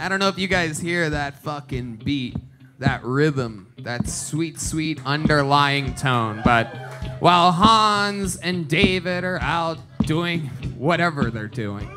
I don't know if you guys hear that fucking beat, that rhythm, that sweet, sweet underlying tone. But while Hans and David are out doing whatever they're doing,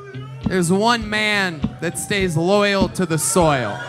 there's one man that stays loyal to the soil.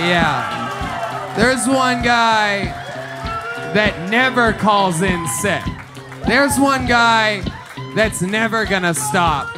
Yeah. There's one guy that never calls in sick. There's one guy that's never gonna stop.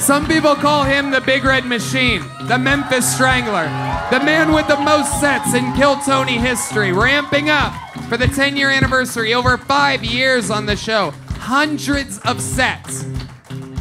Some people call him the Big Red Machine, the Memphis Strangler, the man with the most sets in Kill Tony history, ramping up for the 10 year anniversary, over five years on the show, hundreds of sets.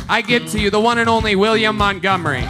I give to you the one and only William Montgomery.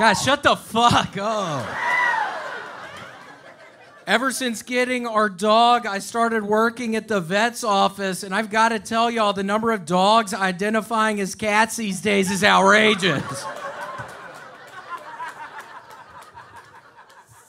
Guys, shut the fuck up. Ever since getting our dog, I started working at the vet's office, and I've got to tell y'all the number of dogs identifying as cats these days is outrageous.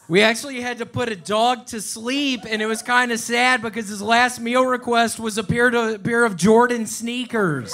We actually had to put a dog to sleep, and it was kind of sad because his last meal request was a pair, a pair of Jordan sneakers.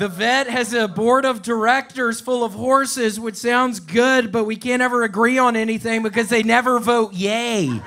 The vet has a board of directors full of horses, which sounds good, but we can't ever agree on anything because they never vote yay.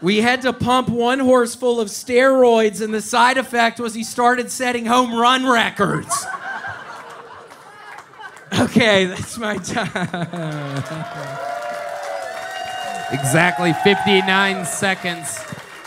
We had to pump one horse full of steroids, and the side effect was he started setting home run records. Okay, that's my time. Exactly 59 seconds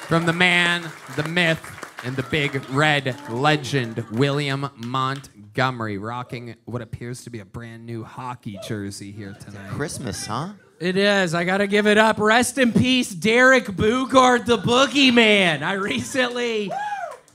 from the man, the myth, and the big red legend, William Montgomery, rocking what appears to be a brand new hockey jersey here tonight. Christmas, huh? It is. I gotta give it up. Rest in peace, Derek Boogaard, the boogeyman. I recently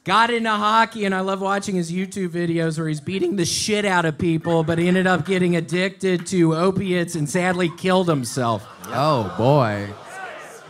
got into hockey and I love watching his YouTube videos where he's beating the shit out of people, but he ended up getting addicted to opiates and sadly killed himself. Oh boy.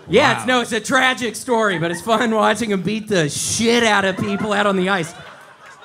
Yeah, Wow. it's no, it's a tragic story, but it's fun watching him beat the shit out of people out on the ice.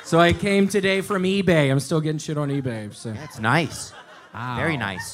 So I came today from eBay. I'm still getting shit on eBay. So That's nice. Very nice.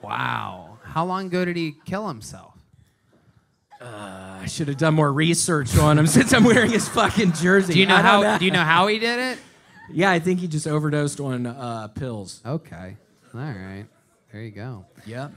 Wow. How long ago did he kill himself? I should have done more research on him since I'm wearing his fucking jersey. Do you know I how? Do you know how he did it? Yeah, I think he just overdosed on uh, pills. Okay. All right. There you go. Yep.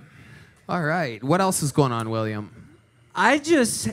All right. What else is going on, William? I just,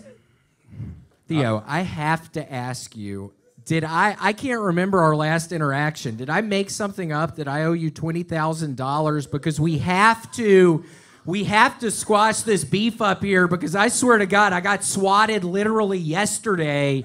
Theo, I have to ask you. Did I? I can't remember our last interaction. Did I make something up that I owe you twenty thousand dollars because we have to? We have to squash this beef up here because I swear to God, I got swatted literally yesterday.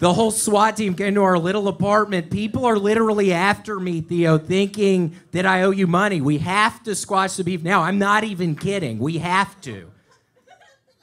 The whole SWAT team came to our little apartment. People are literally after me, Theo, thinking that I owe you money. We have to squash the beef now. I'm not even kidding. We have to.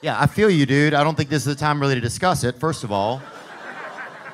Yeah, I feel you, dude. I don't think this is the time really to discuss it, first of all.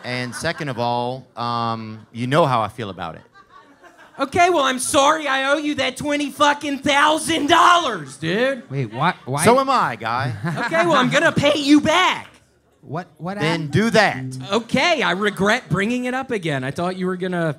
And second of all, um, you know how I feel about it. Okay, well, I'm sorry I owe you that twenty fucking thousand dollars, dude. Wait. What? Why? So am I, guy. Okay, well, I'm gonna pay you back. what? What? then hap- do that. Okay, I regret bringing it up again. I thought you were gonna.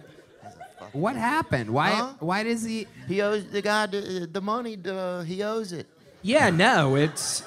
What happened? Why? Huh? Why does he? He owes the guy the, the money. The, he owes it. Yeah, no, it's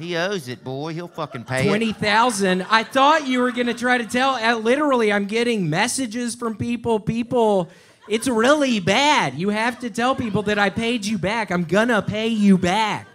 He owes it, boy. He'll fucking pay twenty it. thousand. I thought you were gonna try to tell. Uh, literally, I'm getting messages from people. People, it's really bad. You have to tell people that I paid you back. I'm gonna pay you back.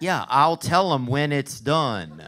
Yeah, I'll tell them when it's done.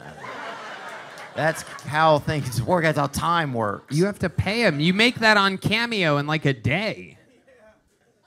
That's how things work. That's how time works. You have to pay him. You make that on Cameo in like a day.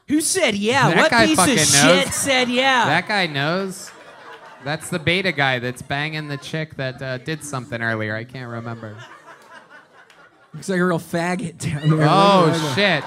Who said yeah? That what guy piece of fucking shit said yeah? That guy knows. That's the beta guy that's banging the chick that uh, did something earlier. I can't remember. Looks like a real faggot down there. Oh shit.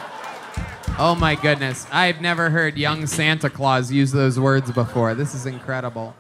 Oh my goodness. I've never heard young Santa Claus use those words before. This is incredible.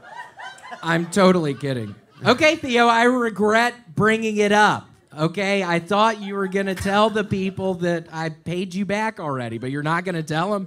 I'm totally kidding. Okay, Theo, I regret bringing it up. Okay, I thought you were gonna tell the people that I paid you back already, but you're not gonna tell them.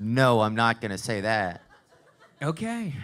No, I'm not gonna say that. Okay.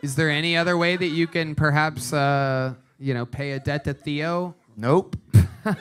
Is there any other way that you can perhaps, uh, you know, pay a debt to Theo? Nope.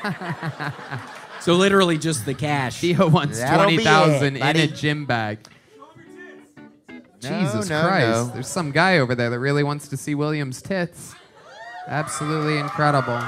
So literally just the cash. Theo wants That'll be twenty thousand it, in a gym bag. No, Jesus no, Christ! no. There's some guy over there that really wants to see William's tits. Absolutely incredible.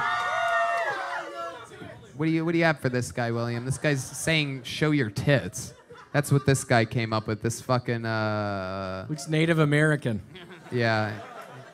What do you What do you have for this guy, William? This guy's saying, "Show your tits." That's what this guy came up with. This fucking uh, Looks Native American. yeah.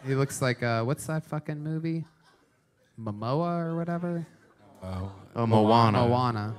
He looks like uh, what's that fucking movie? Momoa or whatever. Oh, oh Moana. Moana.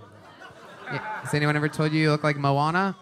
Yeah. Has anyone ever told you you look like Moana?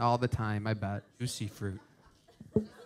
All the time, I bet. Juicy fruit.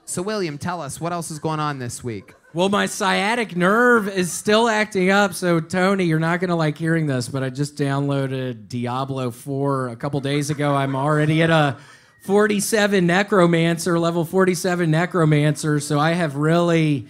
So, William, tell us what else is going on this week. Well, my sciatic nerve is still acting up. So, Tony, you're not going to like hearing this, but I just downloaded Diablo 4 a couple days ago. I'm already at a 47 necromancer, level 47 necromancer. So, I have really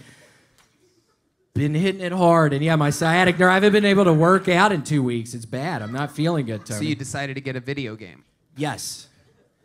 been hitting it hard. And yeah, my sciatic nerve, I haven't been able to work out in two weeks. It's bad. I'm not feeling good, Tony. So, you decided to get a video game. Yes.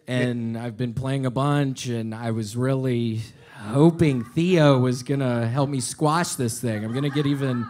And I've been playing a bunch, and I was really hoping Theo was going to help me squash this thing. I'm going to get even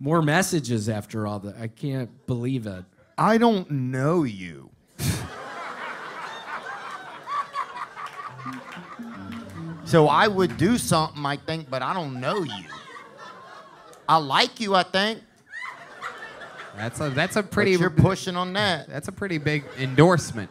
more messages after all that. I can't believe it. I don't know you. so I would do something, I think, but I don't know you. I like you, I think. That's a that's a But pretty you're pushing on that. that's a pretty big endorsement.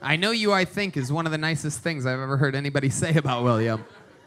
I know you. I think is one of the nicest things I've ever heard anybody say about William.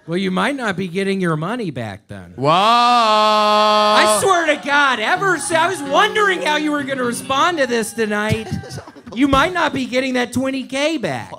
Well, you might not be getting your money back then. Whoa! I swear to God, ever since I was wondering how you were going to respond to this tonight, you might not be getting that 20K back.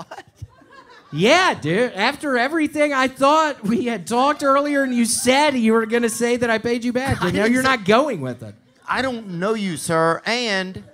Yeah, dude. After everything, I thought we had talked earlier, and you said you were going to say that I paid you back, but I now you're say- not going with it. I don't know you, sir. And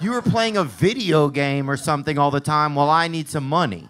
you were playing a video game or something all the time while I need some money.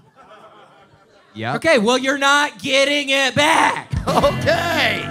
Yep. Okay, well, you're not getting it back. Okay.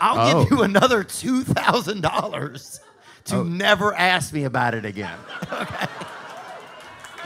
I'll Oh. give you another $2,000 to oh. never ask me about it again.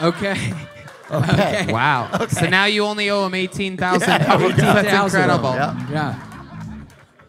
Okay. Okay. Wow. Okay. So now you only owe him eighteen thousand Yeah. That's incredible. Yeah. Yeah.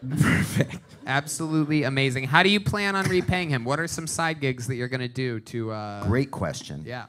Perfect. Absolutely amazing. How do you plan on repaying him? What are some side gigs that you're gonna do to? Uh, Great question. Yeah.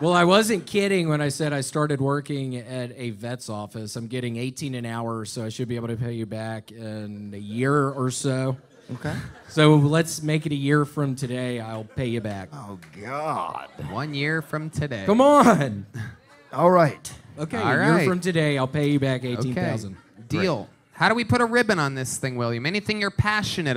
Well, I wasn't kidding when I said I started working at a vet's office. I'm getting 18 an hour, so I should be able to pay you back in a year or so. Okay. So let's make it a year from today. I'll pay you back. Oh, God. One year from today. Come on. All right. Okay, All a right. year from today, I'll pay you back Okay. 18,000. Deal. How do we put a ribbon on this thing, William? Anything you're passionate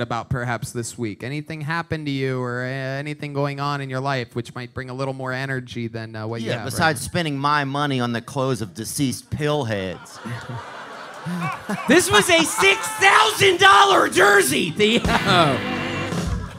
about, perhaps this week? Anything happened to you, or uh, anything going on in your life which might bring a little more energy than uh, what you Yeah, have? right besides spending my money on the clothes of deceased pillheads. This was a $6,000 jersey, Theo.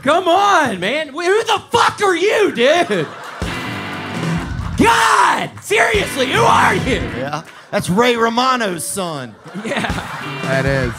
Come on, man. Who the fuck are you, dude? God, seriously, who are you? Yeah. That's Ray Romano's son. Yeah. That is.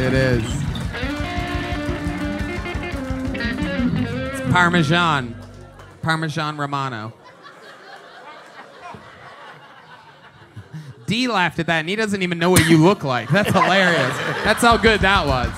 it is. It's Parmesan. Parmesan Romano. D laughed at that, and he doesn't even know what you look like. That's hilarious. That's how good that was.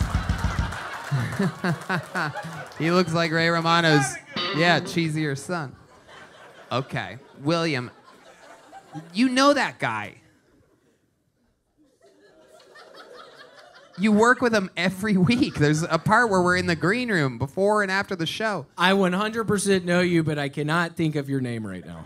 he looks like Ray Romano's, yeah, cheesier son. Okay, William, you know that guy. You work with him every week. There's a part where we're in the green room before and after the show. I 100% know you, but I cannot think of your name right now.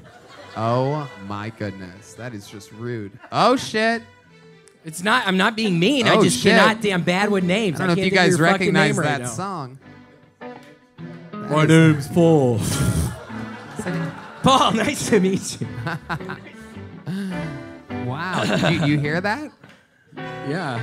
Oh my goodness, that is just rude. Oh shit! It's not. I'm not being mean. I Oh, just shit. cannot. I'm bad with names. I don't know if can't you guys recognize name right that now. song. My name's Paul. Paul, nice to meet you. Wow, you, you hear that? Yeah.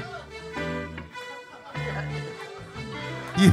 You,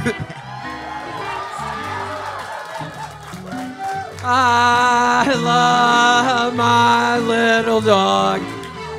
I love my little dog.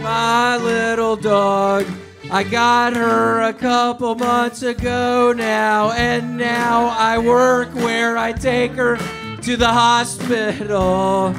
My little dog. I got her a couple months ago now, and now I work where I take her to the hospital.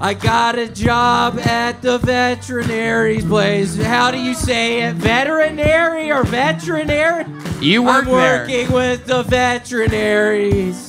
I got a job at the veterinary's place. How do you say it? Veterinary or veterinary? You work I'm there. working with the veterinaries.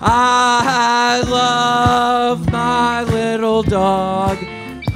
I love my little dog.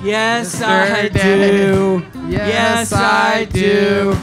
Yes, Mr. I do. Yes, I do. Uh,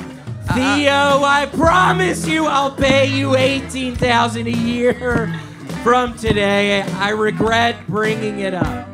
uh. Theo, I promise you I'll pay you 18000 a year from today. I regret bringing it up.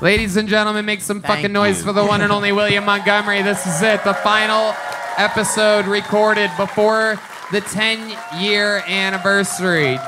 Ladies and gentlemen, make some Thank fucking noise you. for the one and only William Montgomery. This is it, the final episode recorded before the 10 year anniversary.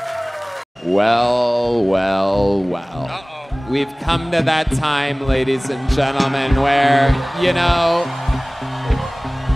Well, well, well. We've come to that time, ladies and gentlemen, where, you know,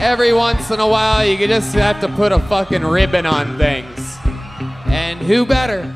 every once in a while you just have to put a fucking ribbon on things. And who better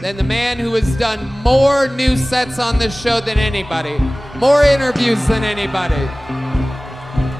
than the man who has done more new sets on this show than anybody, more interviews than anybody,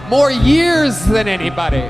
more years than anybody.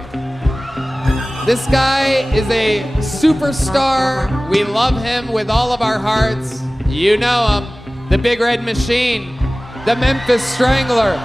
This guy is a superstar. We love him with all of our hearts. You know him. The Big Red Machine, the Memphis Strangler,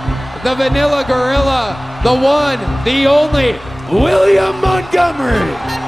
the Vanilla Gorilla, the one, the only, William Montgomery.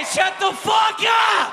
Okay, shut the fuck up!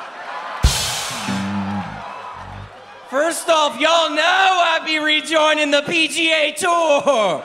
First off, y'all know I'd be rejoining the PGA Tour.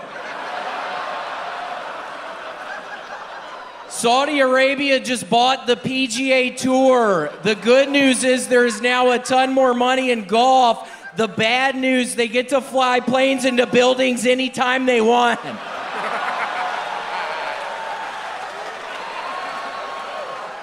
Saudi Arabia just bought the PGA Tour. The good news is there's now a ton more money in golf. The bad news, they get to fly planes into buildings anytime they want.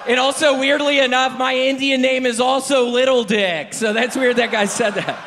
And also, weirdly enough, my Indian name is also Little Dick. So that's weird that guy said that.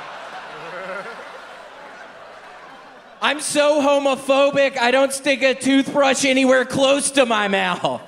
I'm so homophobic, I don't stick a toothbrush anywhere close to my mouth.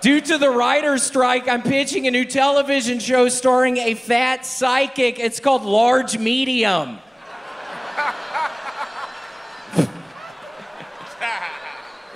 Due to the writer's strike, I'm pitching a new television show starring a fat psychic. It's called Large Medium.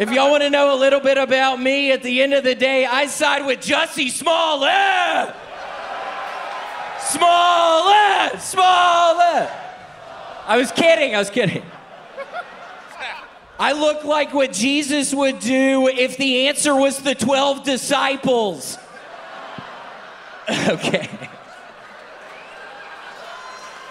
If y'all want to know a little bit about me, at the end of the day, I side with Jussie Smollett. Smollett, Smollett. I was kidding. I was kidding. I look like what Jesus would do if the answer was the 12 disciples. Okay.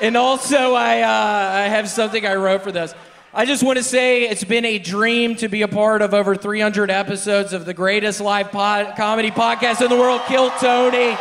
And also, I, uh, I have something I wrote for this. I just want to say it's been a dream to be a part of over 300 episodes of the greatest live pod- comedy podcast in the world, Kill Tony.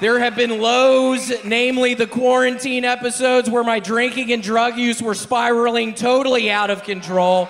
There have been lows, namely the quarantine episodes where my drinking and drug use were spiraling totally out of control.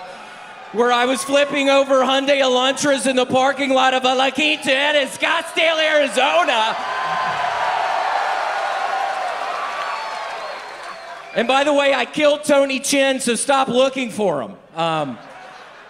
Where I was flipping over Hyundai Elantras in the parking lot of a La Quinta in Scottsdale, Arizona. And by the way, I killed Tony Chin, so stop looking for him. Um,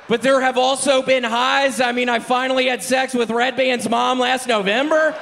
but there have also been highs. I mean, I finally had sex with Redban's mom last November.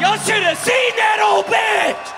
Y'all should have seen that old bitch!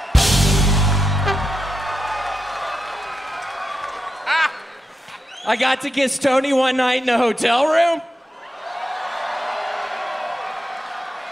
I got to kiss Tony one night in a hotel room.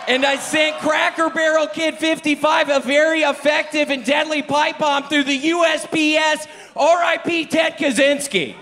And I sent Cracker Barrel Kid 55 a very effective and deadly pipe bomb through the USPS RIP Ted Kaczynski.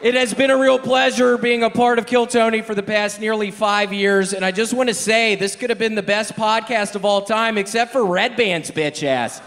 It has been a real pleasure being a part of Kill Tony for the past nearly five years, and I just want to say this could have been the best podcast of all time, except for Redban's bitch ass.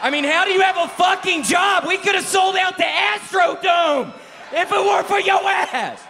I mean, how do you have a fucking job? We could have sold out the Astrodome if it weren't for your ass.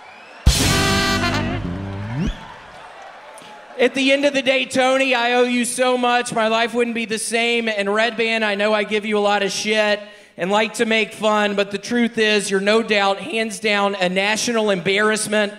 At the end of the day, Tony, I owe you so much. My life wouldn't be the same. And Redban, I know I give you a lot of shit and like to make fun, but the truth is, you're no doubt, hands down, a national embarrassment.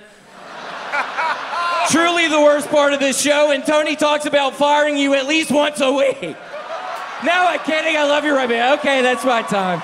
Truly the worst part of this show, and Tony talks about firing you at least once a week. No, I'm kidding. I love you, Redban. Okay, that's my time.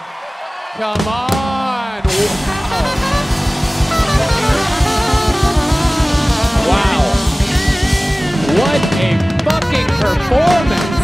Come on. Performance.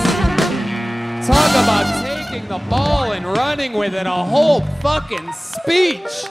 Talk about taking the ball and running with it. A whole fucking speech.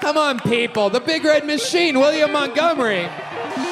Come on, people. The Big Red Machine, William Montgomery,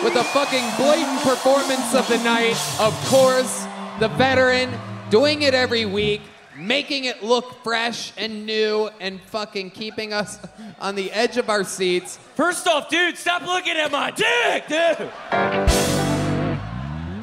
with a fucking blatant performance of the night. Of course, the veteran, doing it every week, making it look fresh and new, and fucking keeping us on the edge of our seats. First off, dude, stop looking at my dick, dude.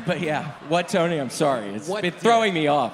But yeah, what, Tony? I'm sorry. It's What been throwing me off.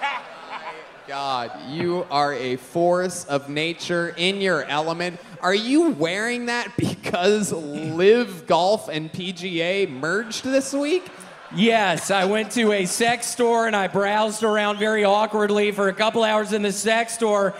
God, you are a force of nature in your element. Are you wearing that because LIV Golf and PGA merged this week? Yes, I went to a sex store and I browsed around very awkwardly for a couple hours in the sex store.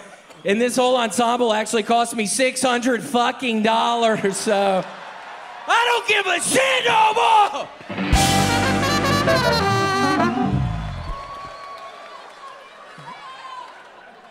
And this whole ensemble actually cost me 600 fucking dollars, so I don't give a shit no more!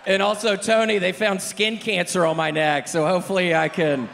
And also, Tony, they found skin cancer on my neck, so hopefully I can.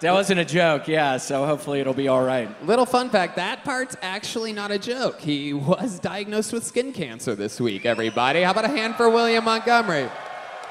That wasn't a joke, yeah, so hopefully it'll be all right. Little fun fact that part's actually not a joke. He was diagnosed with skin cancer this week, everybody. How about a hand for William Montgomery?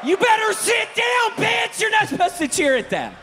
You better sit down, bitch! You're not supposed to cheer at that.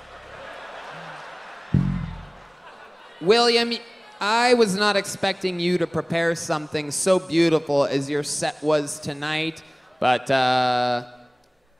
William, I was not expecting you to prepare something so beautiful as your set was tonight, but uh,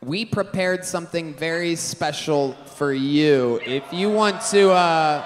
we prepared something very special for you. If you want to, uh,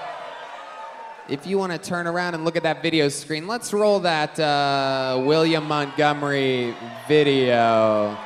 if you want to turn around and look at that video screen, let's roll that uh, William Montgomery video.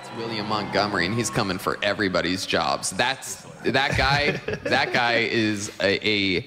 It's William Montgomery, and he's coming for everybody's jobs. That's that guy. that guy is a, a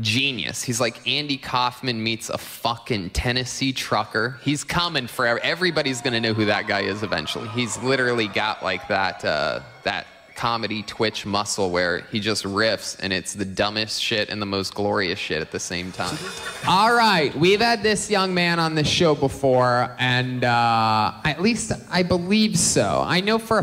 genius. He's like Andy Kaufman meets a fucking Tennessee trucker. He's coming for everybody's gonna know who that guy is eventually. He's literally got like that uh, that comedy twitch muscle where he just riffs and it's the dumbest shit and the most glorious shit at the same time. All right, we've had this young man on the show before, and uh, at least I believe so. I know for a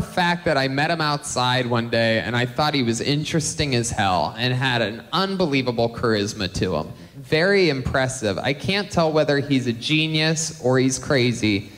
fact that I met him outside one day, and I thought he was interesting as hell and had an unbelievable charisma to him. Very impressive. I can't tell whether he's a genius or he's crazy.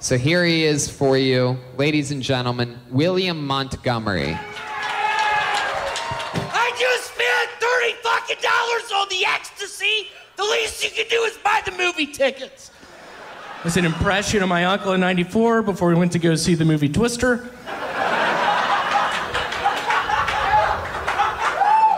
So here he is for you, ladies and gentlemen, William Montgomery. I just spent 30 fucking dollars on the ecstasy. The least you can do is buy the movie tickets. It's an impression of my uncle in 94 before we went to go see the movie Twister.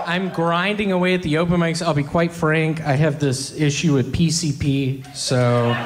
I'm grinding away at the open mics. I'll be quite frank, I have this issue with PCP, so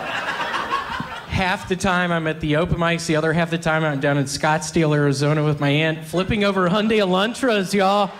half the time I'm at the open mics, the other half the time I'm down in Scottsdale, Arizona with my aunt, flipping over Hyundai Elantras, y'all.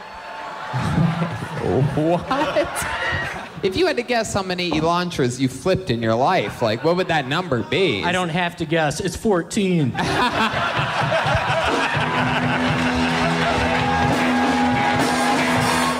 What? If you had to guess how many Elantras you flipped in your life, like what would that number be? I don't have to guess. It's 14.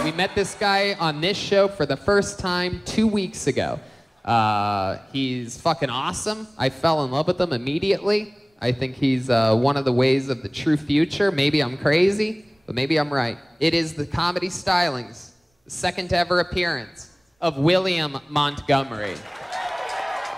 We met this guy on this show for the first time two weeks ago. Uh, he's fucking awesome. I fell in love with him immediately. I think he's uh, one of the ways of the true future. Maybe I'm crazy, but maybe I'm right. It is the comedy stylings, second ever appearance of William Montgomery.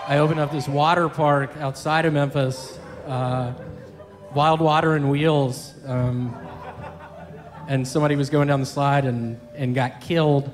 I opened up this water park outside of Memphis, uh, Wild Water and Wheels, um, and somebody was going down the slide and, and got killed.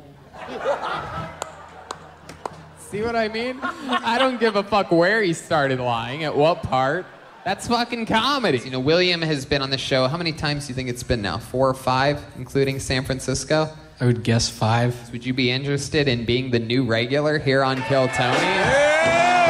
See what I mean? I don't give a fuck where he started lying, at what part. That's fucking comedy. You know, William has been on the show. How many times do you think it's been now? Four or five, including San Francisco? I would guess five. Would you be interested in being the new regular here on Kill Tony? Yeah!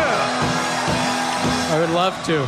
I would love to.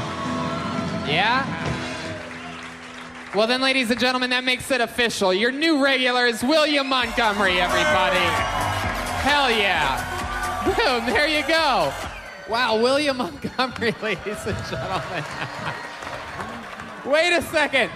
Yeah? Well, then, ladies and gentlemen, that makes it official. Your new regular is William Montgomery, everybody. Hell yeah. Boom, there you go. Wow, William Montgomery, ladies and gentlemen. Wait a second.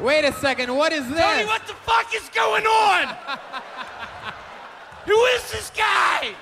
Wait a second, what is this? Tony, what the fuck is going on? Who is this guy?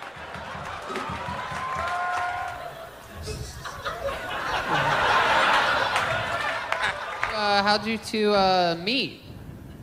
Uh, how'd you two uh, meet?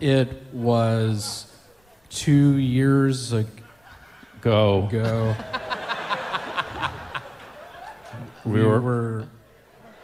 It was two years ag- Go. Go. We we were were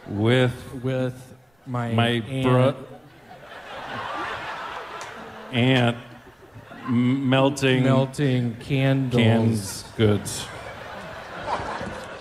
with with my my aunt. bro- aunt melting melting candles. cans goods.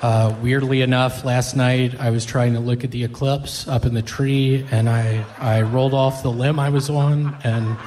Uh, weirdly enough, last night I was trying to look at the eclipse up in the tree, and I, I rolled off the limb I was on and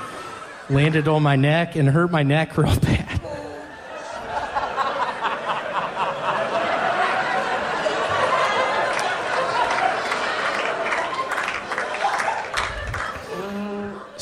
landed on my neck and hurt my neck real bad.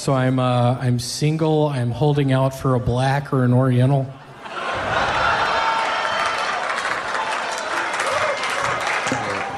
So I'm uh, I'm single. I'm holding out for a black or an Oriental.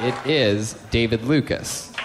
It is David Lucas.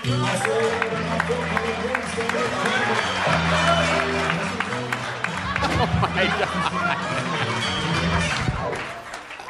Oh my God.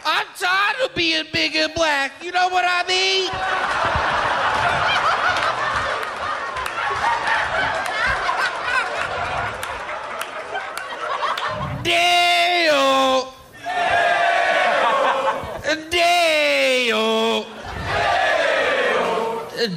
I'm tired of being big and black. You know what I mean? Dale. Dale.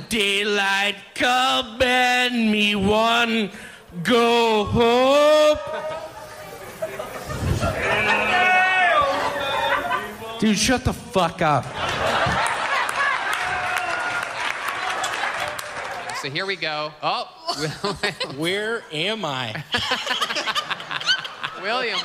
Daylight come and me one go home. Dude, shut the fuck up. So here we go. Oh, Where am I? William,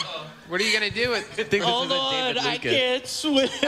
what are you gonna do with? Hold on, oh, I can't swim.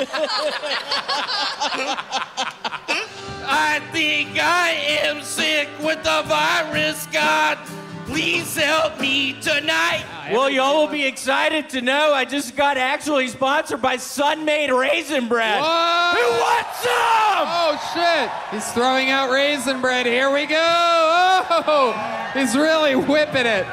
I think I am sick with the virus. God, please help me tonight. Well, y'all will be excited to know I just got actually sponsored by Sun-Maid Raisin Bread. Who wants some? Oh shit! He's throwing out raisin bread. Here we go. Oh, he's really whipping it.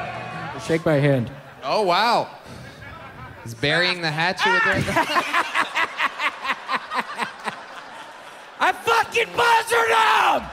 Shake my hand. Oh wow. He's burying the hatchet with it. I fucking buzzard him!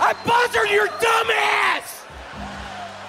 I buzzard your dumbass!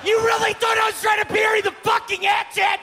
You really thought I was trying to bury the fucking hatchet?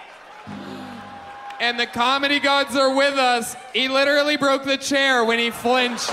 And the comedy gods are with us. He literally broke the chair when he flinched.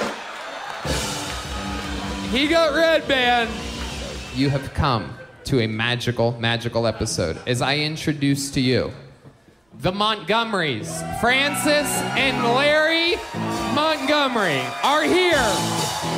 He got red band. You have come to a magical, magical episode as I introduce to you The Montgomerys, Francis and Larry Montgomery, are here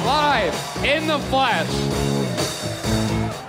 live in the flesh.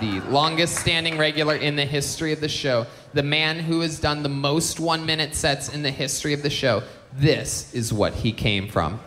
the longest standing regular in the history of the show, the man who has done the most one minute sets in the history of the show. This is what he came from.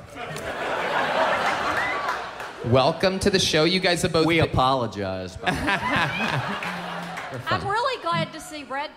Welcome to the show. You guys have both. We apologize. by the way. I'm really glad to see Redban.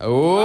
Oh,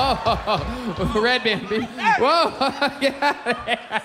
Oh, Redban. baby. Whoa, yeah.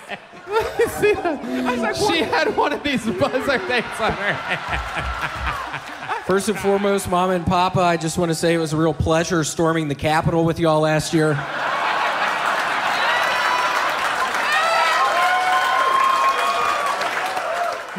See that? she had one of these buzzer things on her head. First and foremost, Mom and Papa, I just want to say it was a real pleasure storming the Capitol with y'all last year.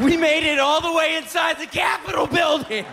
We made it all the way inside the Capitol building.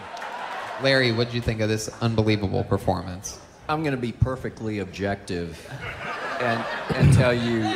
Larry, what did you think of this unbelievable performance? I'm going to be perfectly objective and, and tell you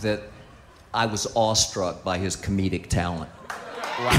that I was awestruck by his comedic talent. Wow.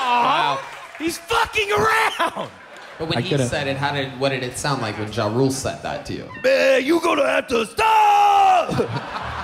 wow. He's fucking around. But when I he could've- said it, how did what did it sound like when Ja Rule said that to you? Man, you gonna have to stop!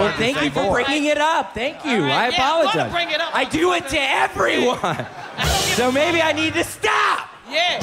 Well, thank you for bringing it up. Thank you. I yeah, I apologize. bring it up. I do it to everyone. so maybe I need to stop. Yeah.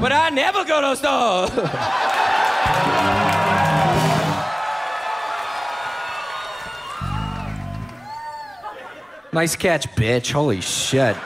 But I never go to stop. nice catch, bitch. Holy shit.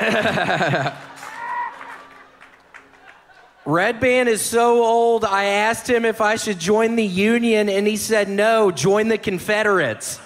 Redban is so old, I asked him if I should join the Union, and he said no, join the Confederates.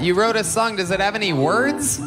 You wrote a song. Does it have any words?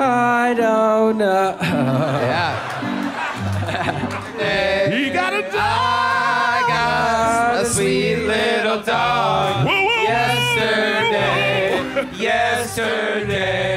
I don't know. yeah. He got a dog. I got a sweet little dog. Yesterday, yesterday,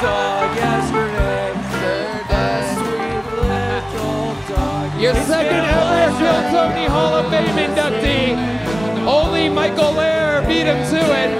dog. Sweet. Your second ever Kill Tony Hall of Fame inductee. Only Michael Lair beat him to it.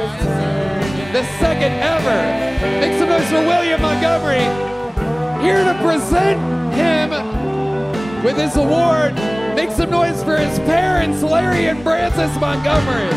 The second ever. Make some noise for William Montgomery. Here to present him with his award. Make some noise for his parents, Larry and Francis Montgomery.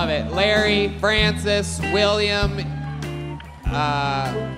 Love it. Larry, Francis, William. Uh,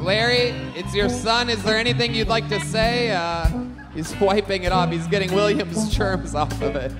Larry, it's your son. Is there anything you'd like to say? Uh, he's wiping it off. He's getting William's germs off of it.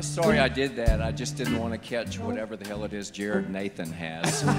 Sorry I did that. I just didn't want to catch whatever the hell it is Jared Nathan has.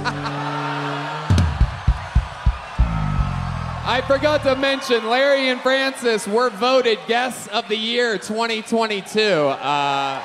I forgot to mention, Larry and Francis were voted Guests of the Year 2022. Uh,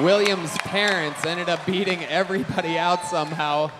William's parents ended up beating everybody out somehow.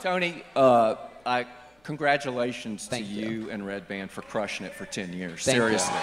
Tony, uh, I congratulations Thank to you. you. and Redban for crushing it for 10 years. Thank you. Seriously.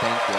Thank you.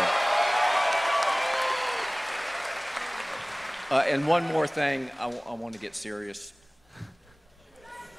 Uh, and one more thing, I, want to get serious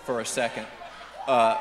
for a second. Uh,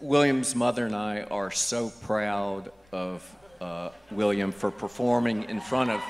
William's mother and I are so proud of uh, William for performing in front of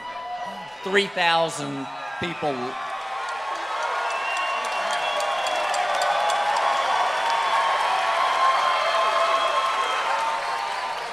3,000 people.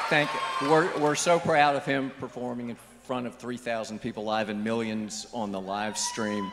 Thank you. We're, we're so proud of him performing in front of 3,000 people live and millions on the live stream.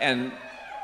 And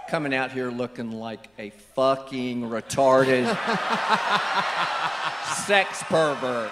coming out here looking like a fucking retarded sex pervert.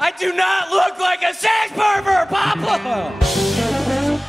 I do not look like a sex pervert, Papa!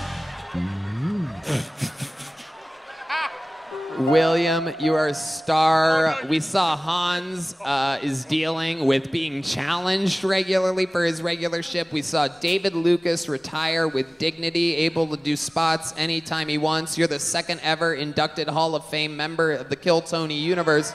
William, you are a star. We saw Hans uh, is dealing with being challenged regularly for his regular ship. We saw David Lucas retire with dignity, able to do spots anytime he wants. You're the second ever inducted Hall of Fame member of the Kill Tony universe.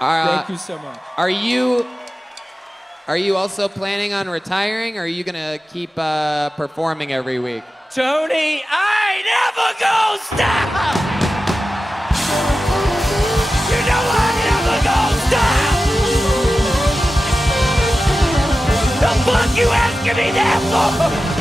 Uh, Thank you so much. Are you are you also planning on retiring, or are you gonna keep uh, performing every week? Tony, I never go stop! You know I never go stop! The fuck you asking me that for?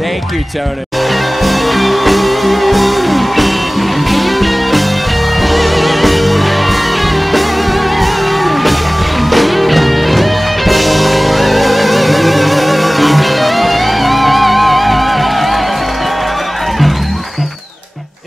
Thank you, Tony.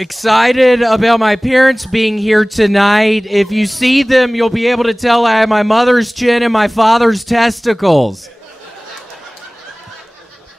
Excited about my parents being here tonight. If you see them, you'll be able to tell I have my mother's chin and my father's testicles.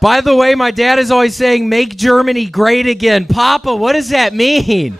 By the way, my dad is always saying, make Germany great again. Papa, what does that mean?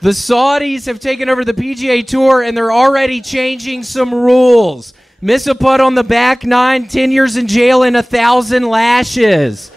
The Saudis have taken over the PGA Tour and they're already changing some rules. Miss a putt on the back nine, 10 years in jail, and a thousand lashes.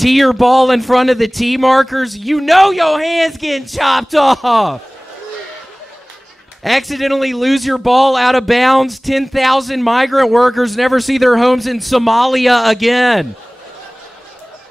Tee your ball in front of the tee markers, you know your hand's getting chopped off. Accidentally lose your ball out of bounds, 10,000 migrant workers never see their homes in Somalia again.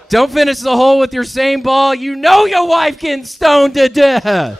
Don't finish the hole with your same ball. You know your wife getting stoned to death.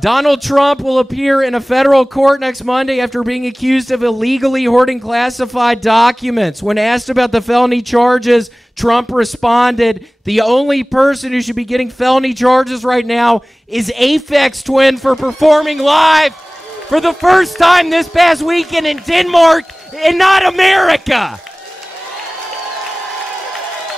Donald Trump will appear in a federal court next Monday after being accused of illegally hoarding classified documents. When asked about the felony charges, Trump responded, The only person who should be getting felony charges right now is Aphex Twin for performing live for the first time this past weekend in Denmark and not America.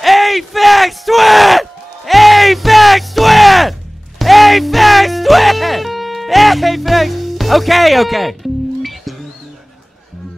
Aphex Twin! Aphex Twin! Aphex Twin! Aphex. Okay, okay.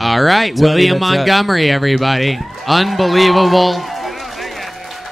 All right, Tony, William. Montgomery, everybody. Unbelievable.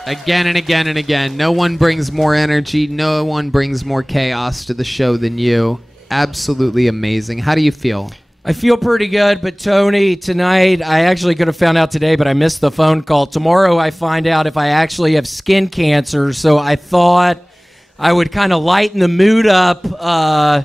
Again and again and again. No one brings more energy, no one brings more chaos to the show than you. Absolutely amazing. How do you feel? I feel pretty good, but Tony, tonight, I actually could have found out today, but I missed the phone call. Tomorrow, I find out if I actually have skin cancer, so I thought I would kind of lighten the mood up uh,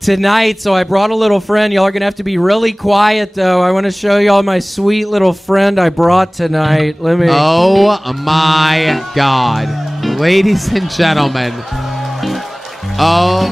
tonight. So I brought a little friend. Y'all are going to have to be really quiet, though. I want to show y'all my sweet little friend I brought tonight. Let me. Oh my God. Ladies and gentlemen. Oh,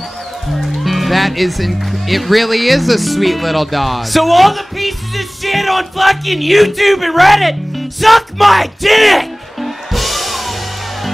that is, inc- it really is a sweet little dog. So all the pieces of shit on fucking YouTube and Reddit, suck my dick!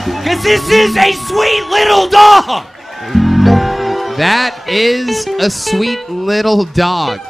Cause this is a sweet little dog! That is a sweet little dog.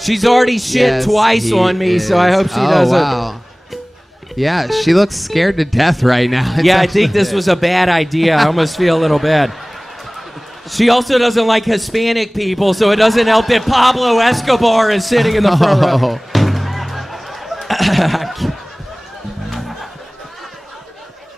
She's already shit Yes, twice on me, so I hope she oh, doesn't. Wow. Yeah, she looks scared to death right now. It's Yeah, I think this was a bad idea. I almost feel a little bad. She also doesn't like Hispanic people, so it doesn't help that Pablo Escobar is sitting in the front row. Oh.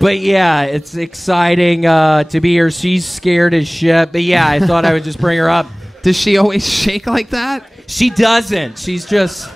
But yeah, it's exciting uh, to be here. She's scared as shit. But yeah, I thought I would just bring her up. Does she always shake like that? She doesn't. She's just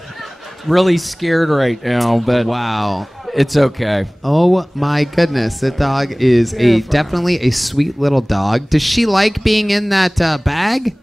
really scared right now, but Wow. it's okay. Oh my goodness, that dog is a definitely a sweet little dog. Does she like being in that uh, bag?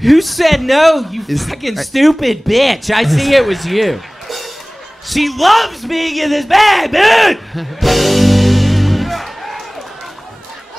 Who said no, you Is- fucking stupid bitch? I see it was you. She loves being in this bag, dude!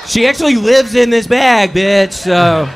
she actually lives in this bag, bitch, so.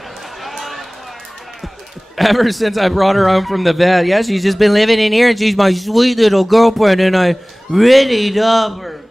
Ever since I brought her home from the vet, yeah, she's just been living in here and she's my sweet little girlfriend and I really love her.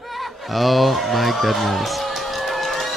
Oh my goodness.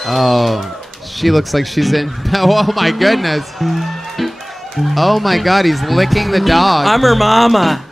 Oh, she looks like she's in. Oh my goodness. Oh my God, he's licking the dog. I'm her mama.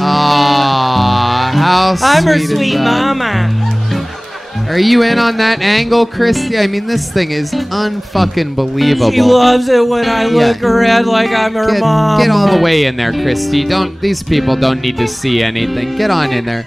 Aw, how sweet I'm her is sweet that? mama. Are you in on that angle, Christy? I mean, this thing is unfucking believable. She loves it when I look Yeah. around like I'm her Get, mom. get all the way in there, Christy. Don't these people don't need to see anything. Get on in there.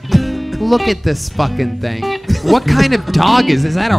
Look at this fucking thing. What kind of dog is? Is that a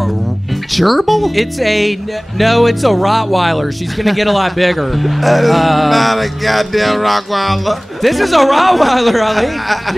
gerbil? It's a no. It's a Rottweiler. She's gonna get a lot bigger. Uh, not a goddamn Rockweiler. This is a Rottweiler, Ali.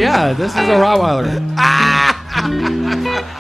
Yeah, this is a Rottweiler.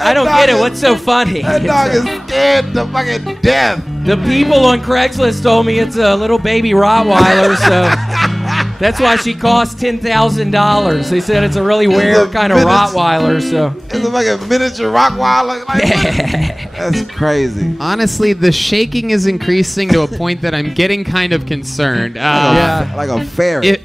I don't get it. What's so funny? That dog is scared to fucking death. The people on Craigslist told me it's a little baby Rottweiler, so that's why she cost ten thousand dollars. They said it's a really rare a kind of Venice- Rottweiler. So It's like a miniature Rockweiler. Like, that's crazy. Honestly, the shaking is increasing to a point that I'm getting kind of concerned. Uh, Yeah. Like a ferret. If,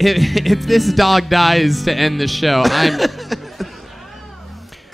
if, if this dog dies to end the show, I'm.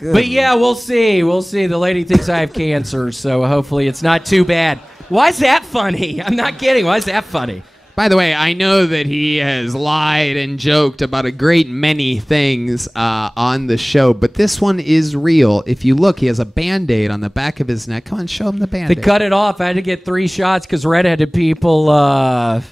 But yeah, we'll see. We'll see. The lady thinks I have cancer, so hopefully it's not too bad. Why is that funny? I'm not kidding. Why is that funny? By the way, I know that he has lied and joked about a great many things uh, on the show, but this one is real. If you look, he has a band aid on the back of his neck. Come on, show him the band They cut it off. I had to get three shots because redheaded people. Uh,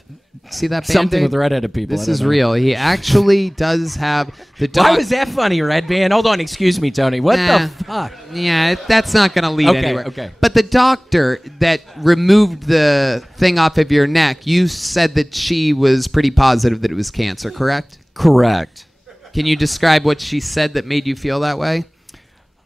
See that something Band-Aid? with redheaded people. This is know. real. He actually does have the Why was that funny, Redban? Hold on, excuse me, Tony. What Nah. the fuck? Yeah, that's not going to lead Okay, anywhere. okay. But the doctor that removed the thing off of your neck, you said that she was pretty positive that it was cancer, correct? Correct. Can you describe what she said that made you feel that way?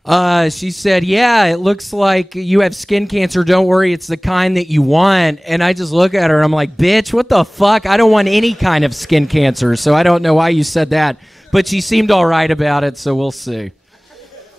Uh, she said, "Yeah, it looks like you have skin cancer. Don't worry, it's the kind that you want." And I just look at her and I'm like, "Bitch, what the fuck? I don't want any kind of skin cancer." So I don't know why you said that, but she seemed all right about it. So we'll see.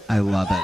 I love it.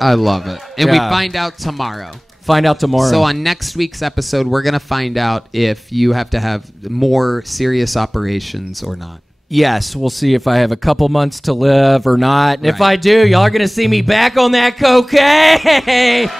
I love it. And we find out tomorrow. Find out tomorrow. So on next week's episode, we're going to find out if you have to have more serious operations or not. Yes, we'll see if I have a couple months to live or not. And if I do, y'all are gonna see me back on that cocaine.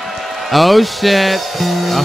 Oh shit.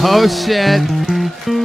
Oh shit.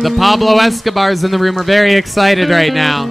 The Pablo Escobars in the room are very excited right now.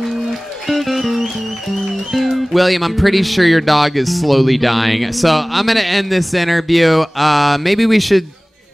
William, I'm pretty sure your dog is slowly dying. So I'm gonna end this interview. Uh, maybe we should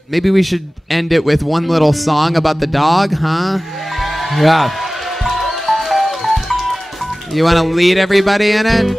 maybe we should end it with one little song about the dog, huh? Yeah. You wanna lead everybody in it?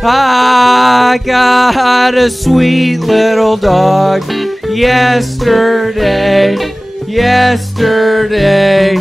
I got a sweet little dog yesterday. Yesterday,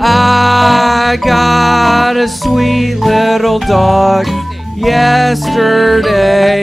I got a sweet little dog yesterday.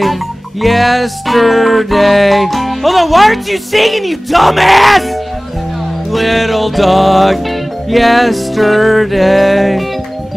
Yesterday. Hold on, why aren't you singing, you dumbass? Little dog yesterday.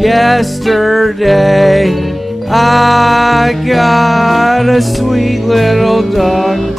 Yesterday. I got a sweet little dog.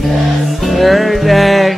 Yesterday,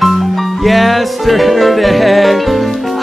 yesterday,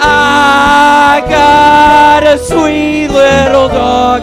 I got a sweet little dog.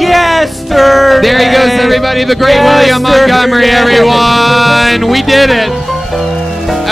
Yesterday. There he goes, everybody. The great William Montgomery, everyone. We did it.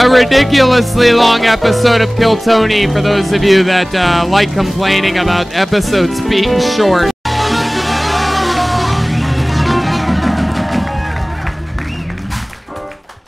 A ridiculously long episode of Kill Tony for those of you that uh, like complaining about episodes being short.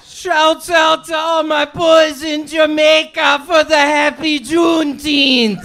Shouts out to all my boys in Jamaica for the happy Juneteenth.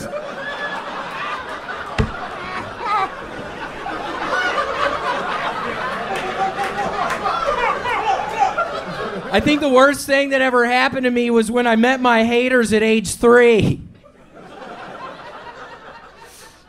I think the worst thing that ever happened to me was when I met my haters at age three.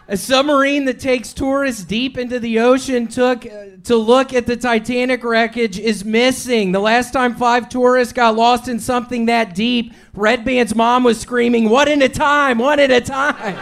A submarine that takes tourists deep into the ocean took to look at the Titanic wreckage is missing. The last time five tourists got lost in something that deep, Redban's mom was screaming, "One at a time, one at a time."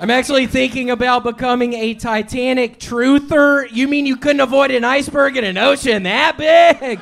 I'm actually thinking about becoming a Titanic truther. You mean you couldn't avoid an iceberg in an ocean that big?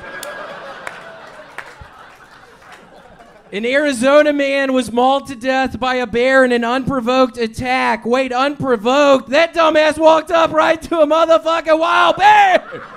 An Arizona man was mauled to death by a bear in an unprovoked attack. Wait, unprovoked? That dumbass walked up right to a motherfucking wild bear!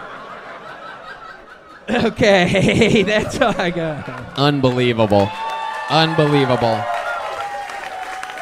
Okay, that's all I got. Unbelievable. Unbelievable.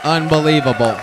Unbelievable.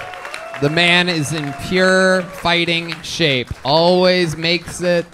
The man is in pure fighting shape. Always makes it,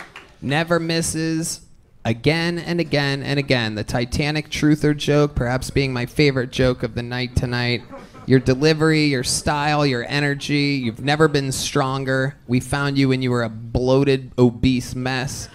never misses. Again and again and again. The Titanic truther joke, perhaps being my favorite joke of the night tonight. Your delivery, your style, your energy. You've never been stronger. We found you when you were a bloated, obese mess.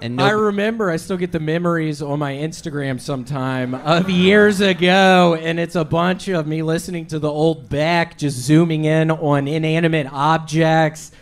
And I remember, I still get the memories on my Instagram sometime of years ago, and it's a bunch of me listening to the old Beck, just zooming in on inanimate objects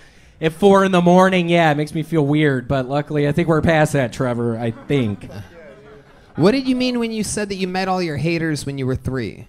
at four in the morning. Yeah, it makes me feel weird, but luckily, I think we're past that, Trevor. I think. what did you mean when you said that you met all your haters when you were three?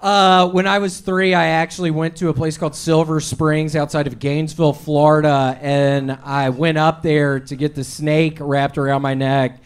Uh, when I was three, I actually went to a place called Silver Springs outside of Gainesville, Florida, and I went up there to get the snake wrapped around my neck.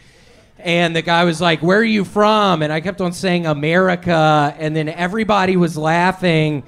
And the guy was like, Where are you from? And I kept on saying America, and then everybody was laughing,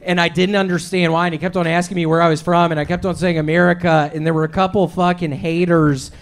and I didn't understand why. And he kept on asking me where I was from, and I kept on saying America, and there were a couple fucking haters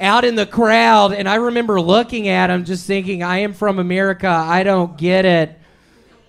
out in the crowd, and I remember looking at him, just thinking, "I am from America. I don't get it."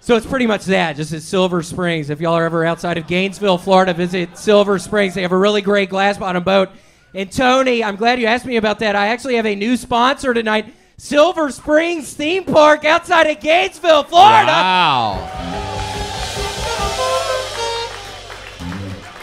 So it's pretty much that, just at Silver Springs. If y'all are ever outside of Gainesville, Florida, visit Silver Springs. They have a really great glass bottom boat. And Tony, I'm glad you asked me about that. I actually have a new sponsor tonight Silver Springs Theme Park outside of Gainesville, Florida. Wow.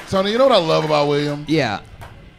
Tony, you know what I love about William? Yeah.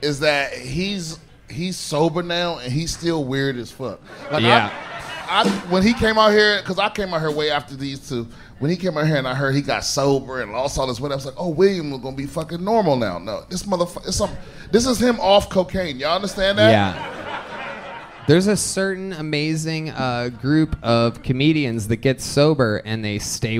Is that he's he's sober now and he's still weird as fuck. Like Yeah. I, I when he came out here, because I came out here way after these two. When he came out here and I heard he got sober and lost all his weight, I was like, oh, William is gonna be fucking normal now. No, this motherfucker, some, this is him off cocaine. Y'all understand that? Yeah. There's a certain amazing uh, group of comedians that get sober and they stay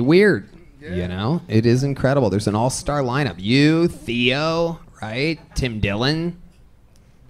weird. Yeah. You know, it is incredible. There's an all-star lineup. You, Theo, right? Tim Dillon.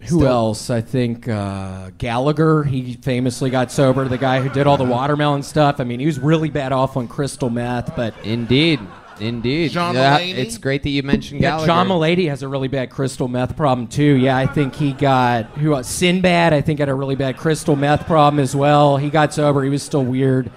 Who Still- else? I think uh, Gallagher. He famously got sober. The guy who did all the watermelon stuff. I mean, he was really bad off on crystal meth, but Indeed, indeed. John Yeah, Mulaney? it's great that you mentioned yeah, Gallagher. John Mulaney has a really bad crystal meth problem too. Yeah, I think he got who else? Sinbad. I think had a really bad crystal meth problem as well. He got sober. He was still weird.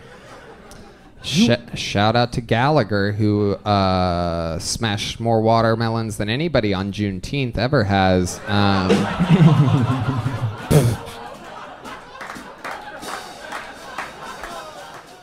Sh- shout out to Gallagher, who uh, smashed more watermelons than anybody on Juneteenth ever has. Um,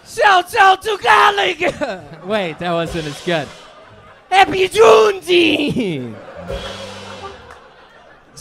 Shout out to Gallagher. Wait, that wasn't as good. Happy Juneteenth.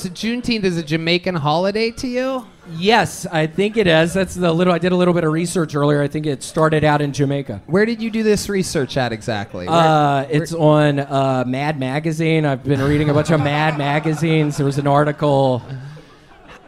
So Juneteenth is a Jamaican holiday to you? Yes, I think it is. That's the little. I did a little bit of research earlier. I think it started out in Jamaica. Where did you do this research at exactly? Where- Uh, it's on uh, Mad Magazine. I've been reading a bunch of Mad magazines. There was an article.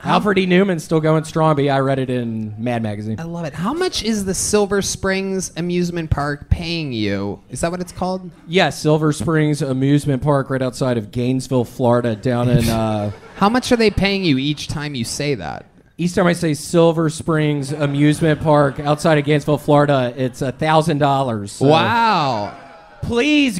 Alfred E. Neuman's still going strong, but yeah, I read it in Mad Magazine. I love it. How much is the Silver Springs amusement park paying you? Is that what it's called? Yeah, Silver Springs Amusement Park, right outside of Gainesville, Florida, down in. Uh, How much are they paying you each time you say that? each time I say Silver Springs Amusement Park outside of Gainesville, Florida, it's a thousand dollars. Wow. Please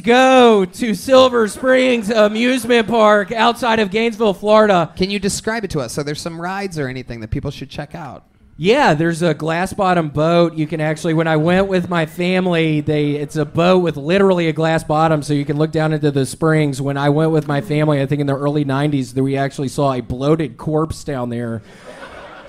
go to Silver Springs Amusement Park outside of Gainesville, Florida. Can you describe it to us? So there's some rides or anything that people should check out. Yeah, there's a glass bottom boat. You can actually when I went with my family, they it's a boat with literally a glass bottom so you can look down into the springs. When I went with my family, I think in the early 90s, that we actually saw a bloated corpse down there.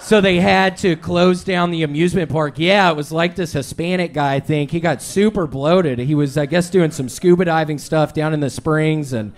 So they had to close down the amusement park. Yeah, it was like this Hispanic guy, I think. He got super bloated. He was, I guess, doing some scuba diving stuff down in the springs. And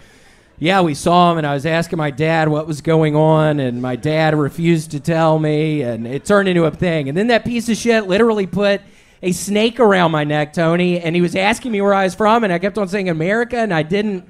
yeah, we saw him, and I was asking my dad what was going on, and my dad refused to tell me, and it turned into a thing. And then that piece of shit literally put a snake around my neck, Tony, and he was asking me where I was from, and I kept on saying America, and I didn't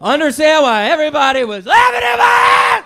understand why everybody was laughing at me.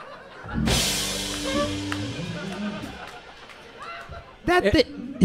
That thi-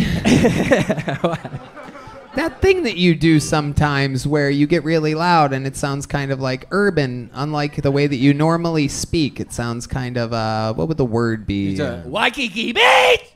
that thing that you do sometimes where you get really loud and it sounds kind of like urban, unlike the way that you normally speak. It sounds kind of uh, what would the word be? Uh, Waikiki Beach!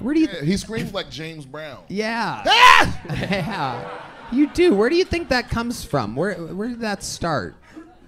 Where do you? Yeah, he screams like James Brown. Yeah. yeah. You do. Where do you think that comes from? Where where did that start?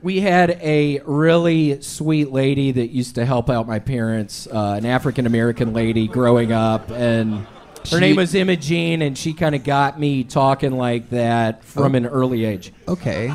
We had a really sweet lady that used to help out my parents, uh, an African American lady growing up, and her She- name was Imogene, and she kind of got me talking like that from Oh. an early age. Okay.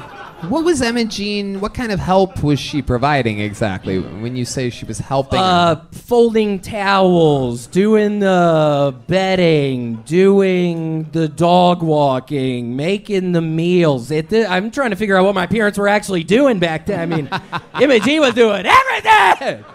What was Emma Jean? What kind of help was she providing exactly when you say she was helping? Uh, folding towels, doing the bedding, doing the dog walking, making the meals. It, I'm trying to figure out what my parents were actually doing back then. I mean, Emma Jean was doing everything.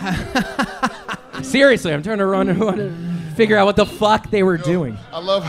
Seriously, I'm trying to run and figure out what the fuck they were doing. I love,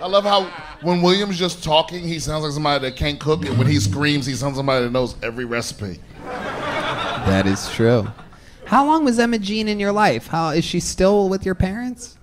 I love how when William's just talking, he sounds like somebody that can't cook, and when he screams, he sounds like somebody that knows every recipe. that is true. How long was Emma Jean in your life? How is she still with your parents?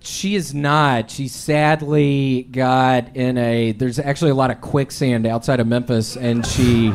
She is not. She sadly got in a. There's actually a lot of quicksand outside of Memphis, and she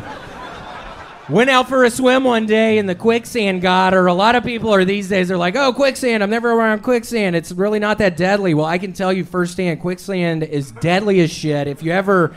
went out for a swim one day, and the quicksand got her. A lot of people are these days. They're like, "Oh, quicksand! I'm never around quicksand. It's really not that deadly." Well, I can tell you firsthand, quicksand is deadly as shit. If you ever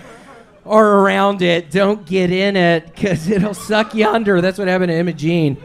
are around it, don't get in it because it'll suck you under. That's what happened to Imogene.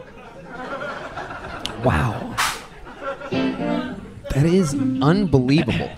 Wow. That is unbelievable.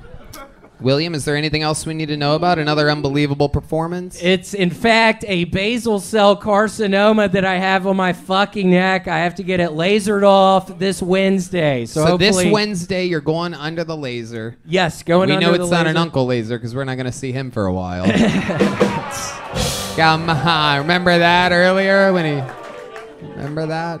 William, is there anything else we need to know about? Another unbelievable performance? It's in fact a basal cell carcinoma that I have on my fucking neck. I have to get it lasered off this Wednesday. So, So, this Wednesday, you're going under the laser. Yes, going We under the laser. We know it's not an uncle laser because we're not going to see him for a while. Come on, remember that earlier when he? Remember that?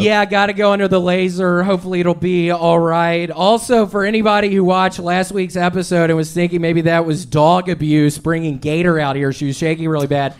Yeah, got to go under the laser. Hopefully, it'll be all right. Also, for anybody who watched last week's episode and was thinking maybe that was dog abuse, bringing Gator out here, she was shaking really bad.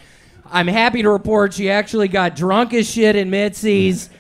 I'm happy to report she actually got drunk as shit in Mitzi's.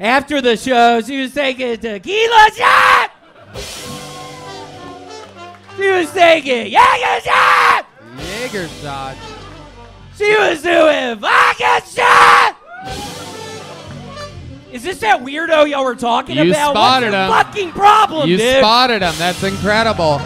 After the show, she was taking a tequila shot. She was taking Jaeger shot. Jaeger shot. She was doing vodka shot. Is this that weirdo y'all were talking You about? spotted What's your him. fucking problem, You dude? spotted him. That's incredible.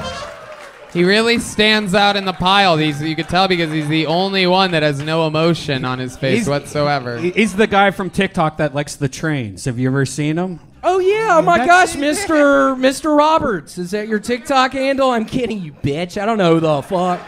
He really stands out in the pile. He's, you could tell because he's the only one that has no emotion on his face He's- whatsoever. He's the guy from TikTok that likes the trains. Have you ever seen him? Oh yeah! Oh my That's- gosh, Mr. Mr. Roberts, is that your TikTok handle? I'm kidding you, bitch. I don't know who the fuck.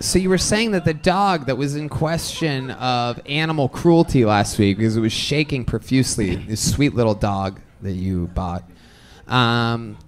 So you were saying that the dog that was in question of animal cruelty last week because it was shaking profusely, this sweet little dog that you bought, um,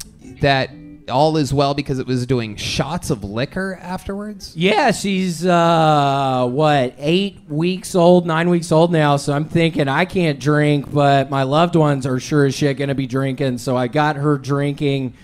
that all is well because it was doing shots of liquor afterwards. Yeah, she's uh what eight weeks old, nine weeks old now. So I'm thinking I can't drink, but my loved ones are sure as shit gonna be drinking. So I got her drinking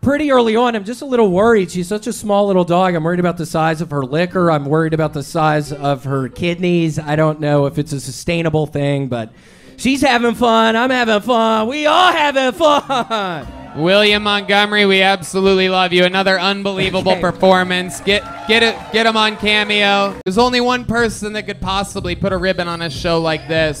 pretty early on. I'm just a little worried. She's such a small little dog. I'm worried about the size of her liquor. I'm worried about the size of her kidneys. I don't know if it's a sustainable thing, but she's having fun. I'm having fun. We all having fun. William Montgomery, we absolutely love you. Another unbelievable performance. Get get it get him on Cameo. There's only one person that could possibly put a ribbon on a show like this.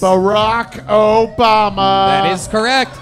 Barack Obama. That is correct.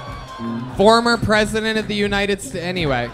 Former president of the United States. Anyway,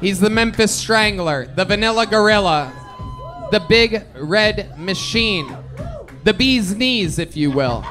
he's the Memphis Strangler, the Vanilla Gorilla, the Big Red Machine, the bee's knees, if you will.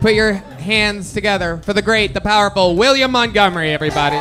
Put your hands together for the great, the powerful William Montgomery, everybody.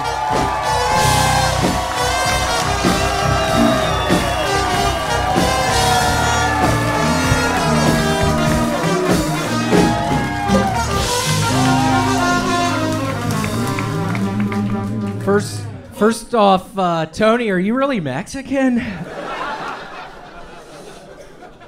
First, first off, uh, Tony, are you really Mexican?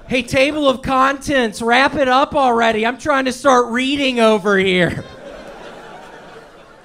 hey, table of contents, wrap it up already. I'm trying to start reading over here.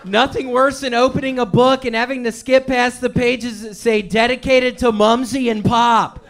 Nothing worse than opening a book and having to skip past the pages that say dedicated to Mumsy and Pop.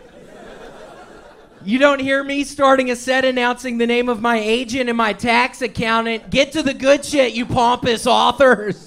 You don't hear me starting a set announcing the name of my agent and my tax accountant. Get to the good shit, you pompous authors.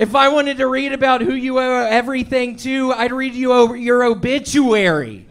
If I wanted to read about who you owe everything to, I'd read you over your obituary.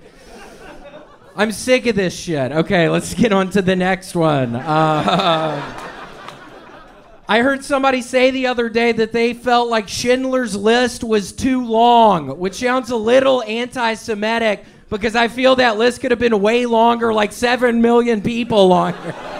I'm sick of this shit. Okay, let's get on to the next one. Uh, I heard somebody say the other day that they felt like Schindler's List was too long, which sounds a little anti Semitic because I feel that list could have been way longer, like 7 million people longer.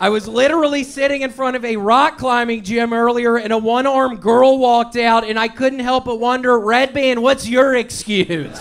I was literally sitting in front of a rock climbing gym earlier, and a one armed girl walked out, and I couldn't help but wonder, Redban, what's your excuse?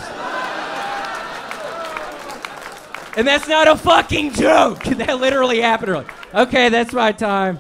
and that's not a fucking joke. That literally happened earlier. Okay, that's my time.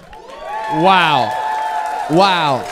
Wow. Wow.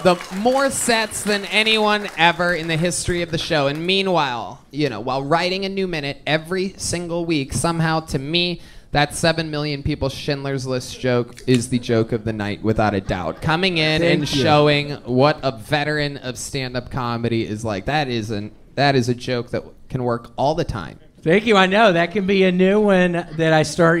The more sets than anyone ever in the history of the show. And meanwhile, you know, while writing a new minute every single week, somehow to me, that 7 million people Schindler's List joke is the joke of the night without a doubt. Coming in Thank and you. showing what a veteran of stand-up comedy is like. That is an that is a joke that can work all the time. Thank you. I know that can be a new one that I start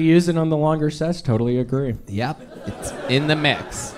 using on the longer sets. Totally agree. Yep. It's in the mix.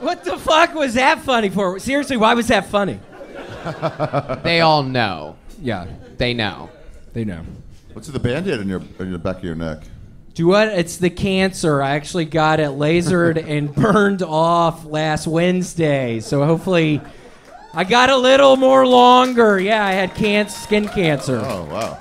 What the fuck was that funny for? Seriously, why was that funny? They all know. Yeah, They know. they know. What's the band-aid on your on the back of your neck? Do what? It's the cancer. I actually got it lasered and burned off last Wednesday. So hopefully, I got a little more longer. Yeah, I had can- skin cancer. Oh wow.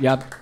Yep.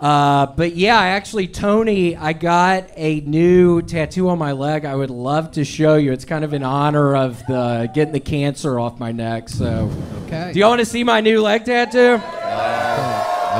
Uh, but yeah, I actually, Tony, I got a new tattoo on my leg. I would love to show you. It's kind of in honor of the getting the cancer off my neck. So, Okay. do you want to see my new leg tattoo?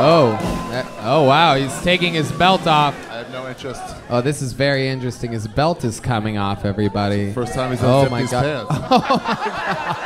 Oh. that- oh wow, he's taking his belt off. I have no interest. Oh, this is very interesting. His belt is coming off, everybody. First time he's oh unzipped my his god. pants.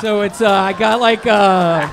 So it's uh, I got like a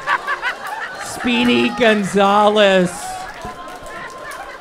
Speedy Gonzalez.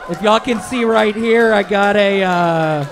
If y'all can see right here, I got a. Uh,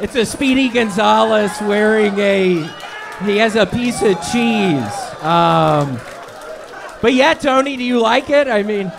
it's a Speedy Gonzalez wearing a. He has a piece of cheese. Um, but yeah, Tony, do you like it? I mean,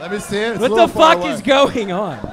Let me see it. It's what the fuck away. is going on?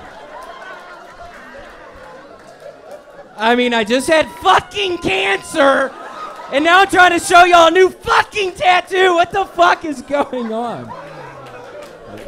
I mean, I just had fucking cancer, and now I'm trying to show y'all a new fucking tattoo. What the fuck is going on?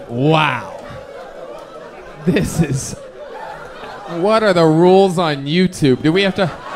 Wow. This is. What are the rules on YouTube? Do we have to?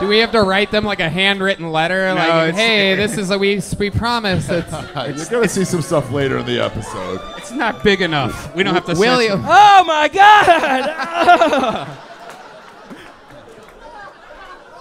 Do we have to write them like a handwritten letter? No, like, hey, this is a we we promise. It's, You're gonna see some stuff later in the episode. It's not big enough. We don't have to. William. censor- Oh my god!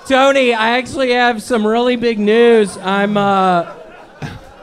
Tony, I actually have some really big news. I'm uh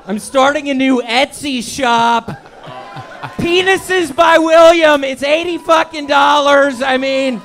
I'm starting a new Etsy shop. Penises by William. It's 80 fucking dollars. I mean,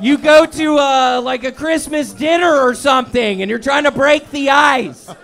you go to uh, like a Christmas dinner or something and you're trying to break the ice.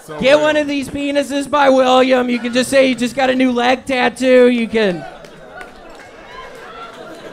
So Get real. one of these penises by William. You can just say you just got a new leg tattoo. You can.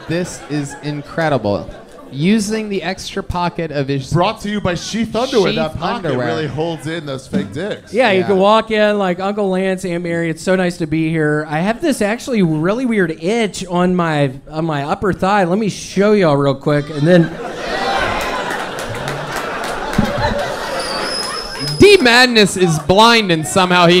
this is incredible. Using the extra pocket of his Brought to you by Sheath Underwear. that pocket underwear. really holds in those fake dicks. Yeah, you can walk in like Uncle Lance, Aunt Mary. It's so nice to be here. I have this actually really weird itch on my on my upper thigh. Let me show y'all real quick, and then D Madness is blind and somehow he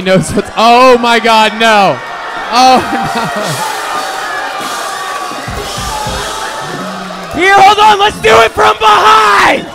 knows what's. Oh my God, no! Oh here, hold on. Let's do it from behind.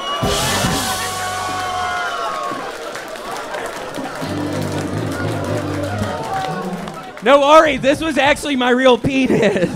No, Ari, this was actually my real penis.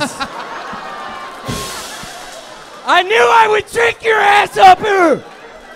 I knew I would trick your ass up here.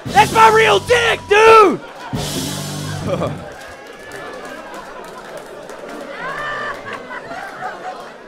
That's my real dick, dude.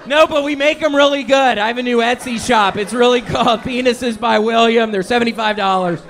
No, but we make them really good. I have a new Etsy shop. It's really called Penises by William. They're $75.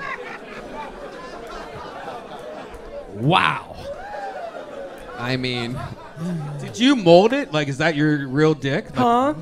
wow! I mean, Did you mold it? Like, is that your real dick? Like- Huh?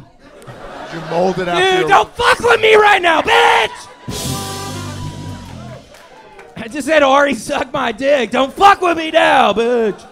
You mold it after. Dude, your- don't fuck with me right now, bitch! I just said Ari suck my dick. Don't fuck with me now, bitch.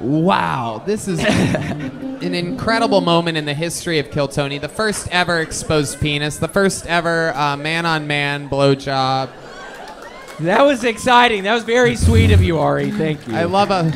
Wow! This is an incredible moment in the history of Kill Tony. The first ever exposed penis. The first ever uh, man-on-man blowjob. That was exciting. That was very sweet of you, Ari. Thank you. I love a.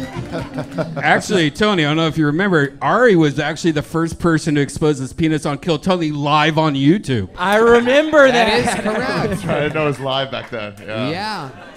Actually, Tony, I don't know if you remember, Ari was actually the first person to expose his penis on Kill Tony live on YouTube. I remember that. That is correct. I didn't know it was live back then. Yeah. Yeah.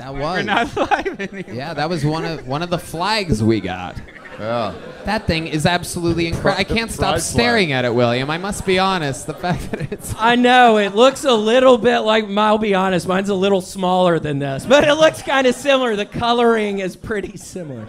That We're was. not live anymore. Yeah, that was one of one of the flags we got. Yeah. That thing is absolutely incredible. I can't stop Pride staring at it, William. I must be honest. The fact that it's I know it looks a little bit like. I'll be honest, mine's a little smaller than this, but it looks kind of similar. The coloring is pretty similar.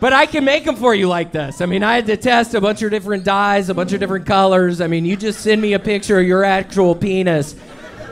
But I can make them for you like this. I mean, I had to test a bunch of different dyes, a bunch of different colors. I mean, you just send me a picture of your actual penis,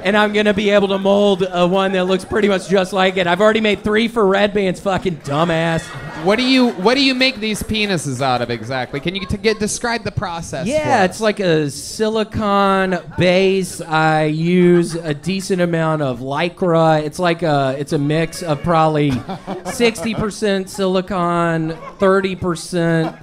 and I'm gonna be able to mold a one that looks pretty much just like it. I've already made three for Redban's fucking dumbass. What do you What do you make these penises out of exactly? Can you to get describe the process? Yeah, it's like a silicon base. I use a decent amount of lycra. It's like a it's a mix of probably 60% silicon, 30%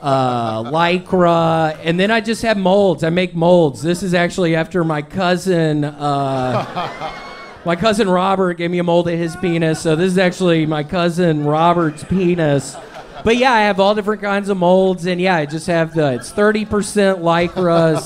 uh, lycra, and then I just have molds. I make molds. This is actually after my cousin. Uh, my cousin Robert gave me a mold of his penis, so this is actually my cousin Robert's penis. But yeah, I have all different kinds of molds, and yeah, I just have the it's 30% lycra,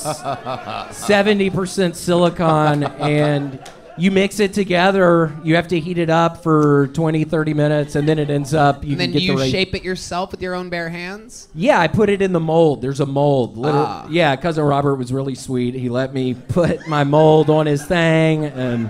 70% silicon, and you mix it together. You have to heat it up for 20, 30 minutes, and then it ends up. You and then can get you the right- shape it yourself with your own bare hands. yeah, I put it in the mold. There's a mold. Liter- Ah. Yeah, cousin Robert was really sweet. He let me put my mold on his thing and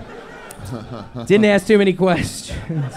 didn't ask too many questions.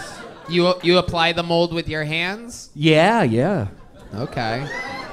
You you apply the mold with your hands. Yeah, yeah. Okay.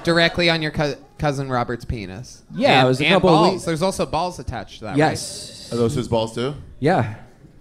Directly on your cou- cousin Robert's penis. Yeah, and, it was a and couple of weeks- There's also balls attached to that. Yes. Are those his balls too? Yeah.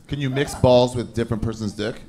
Can you mix balls with different person's dick?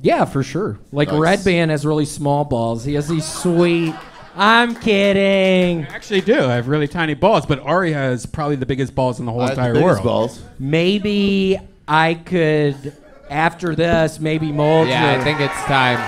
Yeah, for sure. Like Nice. Redban has really small balls. He has these sweet. I'm kidding. I actually do. I have really tiny balls, but Ari has probably the biggest balls in the whole I have the entire biggest world. balls. Maybe I could, after this, maybe mold. Yeah, your- I think it's time.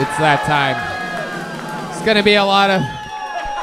It's that time. It's gonna be a lot of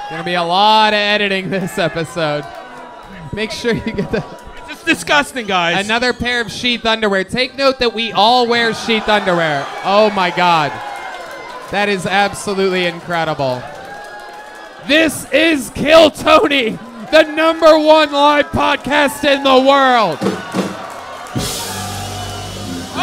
gonna be a lot of editing this episode. Make sure you get the. It's just disgusting, guys. Another pair of sheath underwear. Take note that we all wear sheath underwear. Oh my god. That is absolutely incredible. This is Kill Tony, the number one live podcast in the world.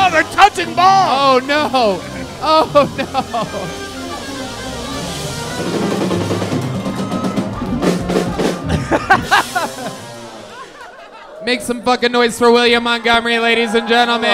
Oh, they're touching balls. Oh no. Oh no. Make some fucking noise for William Montgomery, ladies and gentlemen.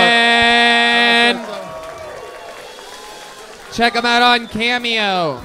Check him out on Cameo.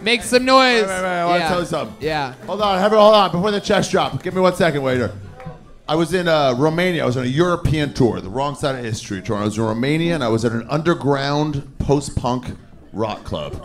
Make some noise. Wait, wait, wait, I want to Yeah. tell you something. Yeah. Hold on, have it, hold on, before the chest drop. Give me one second, waiter. I was in uh, Romania. I was on a European tour, the wrong side of history tour. I was in Romania and I was at an underground post-punk rock club.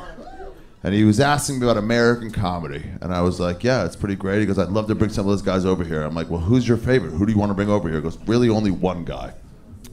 And he was asking me about American comedy. And I was like, yeah, it's pretty great. He goes, I'd love to bring some of those guys over here. I'm like, well, who's your favorite? Who do you want to bring over here? He goes, really only one guy.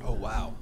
Oh wow.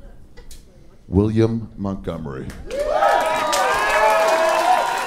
William Montgomery.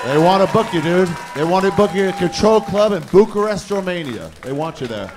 They want to book you, dude. They want to book you at Control Club in Bucharest, Romania. They want you there.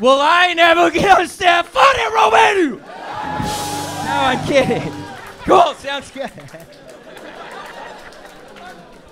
Well, I never gonna step foot in Romania. No, I'm kidding. Cool, sounds good.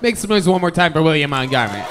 Make some noise one more time for William Montgomery. Ladies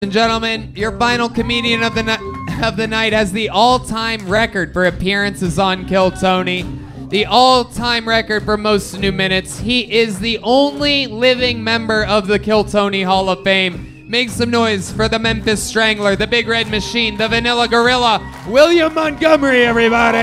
and gentlemen, your final comedian of the of the night has the all-time record for appearances on Kill Tony, the all-time record for most new minutes. He is the only living member of the Kill Tony Hall of Fame. Make some noise for the Memphis Strangler, the Big Red Machine, the Vanilla Gorilla, William Montgomery, everybody.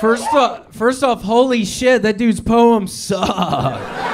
First off, first off, holy shit, that dude's poem suck.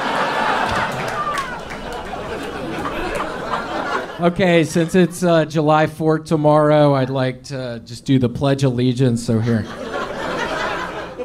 Okay, since it's uh, July 4th tomorrow, I'd like to just do the Pledge Allegiance. So here.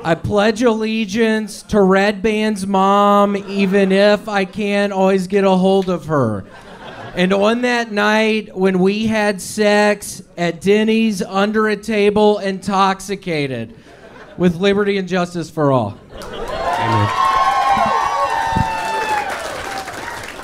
I pledge allegiance to Redban's mom, even if I can't always get a hold of her. And on that night, when we had sex at Denny's under a table, intoxicated, with liberty and justice for all.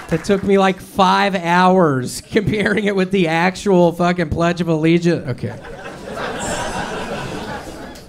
That took me like five hours comparing it with the actual fucking Pledge of Allegiance. Okay.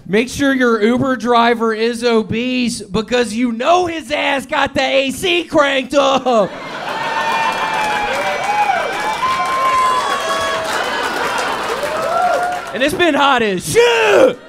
Make sure your Uber driver is obese because you know his ass got the AC cranked up. And it's been hot as shit.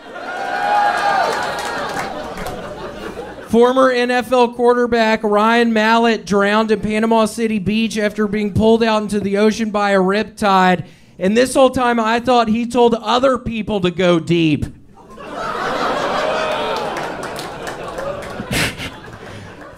Former NFL quarterback Ryan Mallett drowned in Panama City Beach after being pulled out into the ocean by a riptide. And this whole time I thought he told other people to go deep.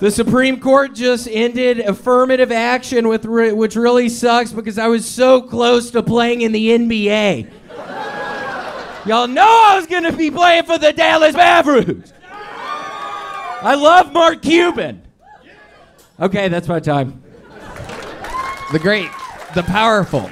The Supreme Court just ended affirmative action, with re- which really sucks because I was so close to playing in the NBA. Y'all know I was going to be playing for the Dallas Mavericks. I love Mark Cuban. Okay, that's my time. The great, the powerful,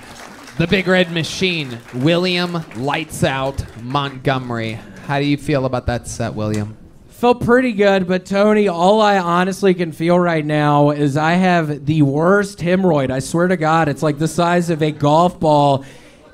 the big red machine, William Lights Out Montgomery. How do you feel about that set, William? Felt pretty good, but Tony, all I honestly can feel right now is I have the worst hemorrhoid. I swear to God, it's like the size of a golf ball.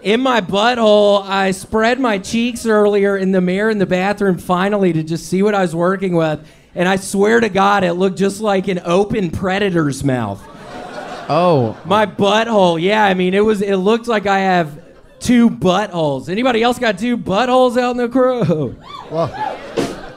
In my butthole, I spread my cheeks earlier in the mirror in the bathroom finally to just see what I was working with. And I swear to God, it looked just like an open predator's mouth. Oh. My butthole. Yeah, I mean, it was. It looked like I have two buttholes. Anybody else got two buttholes out in the crew?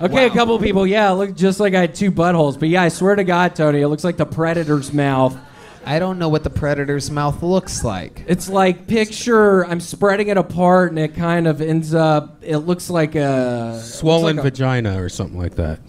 Okay, a couple of people. Yeah, it looked just like I had two buttholes. But yeah, I swear to God, Tony, it looks like the predator's mouth. I don't know what the predator's mouth looks like. It's like picture. I'm spreading it apart, and it kind of ends up. It looks like a Swollen looks like a- vagina or something like that.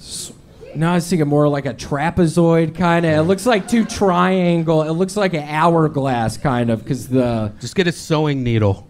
No, I was thinking more like a trapezoid kind of. It looks like two triangle. It looks like an hourglass kind of because the. Just get a sewing needle.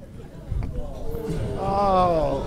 Oh.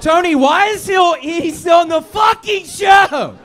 Tony, why is he he's still on the fucking show?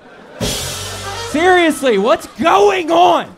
Seriously, what's going on?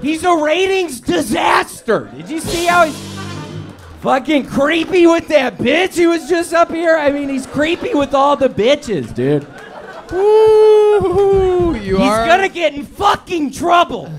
He's a ratings disaster. Did you see how he's fucking creepy with that bitch who was just up here? I mean, he's creepy with all the bitches, dude. Woo, you He's are. gonna get in fucking trouble.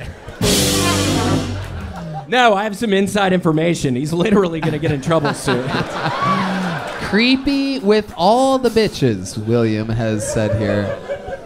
No, I have some inside information. He's literally gonna get in trouble soon. Creepy with all the bitches, William has said here.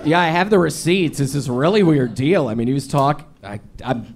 Yeah, I have the receipts. It's this really weird deal. I mean, he was talking. I, I'm,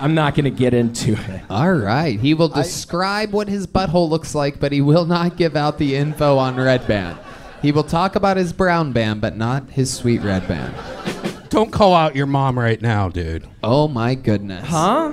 I'm not going to get into it. All right. He will describe what his butthole looks like, but he will not give out the info on Redban. He will talk about his brown band, but not his sweet red band. Don't call out your mom right now, dude. Oh my goodness. Huh?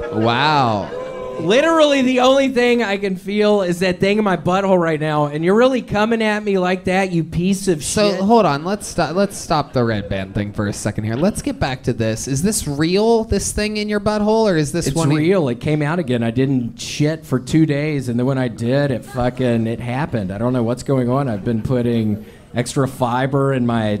Wow. Literally, the only thing I can feel is that thing in my butthole right now, and you're really coming at me like that, you piece of So shit. hold on, let's stop. Let's stop the Redban thing for a second here. Let's get back to this. Is this real? This thing in your butthole, or is this It's one? It's real. It came out again. I didn't shit for two days, and then when I did, it fucking it happened. I don't know what's going on. I've been putting extra fiber in my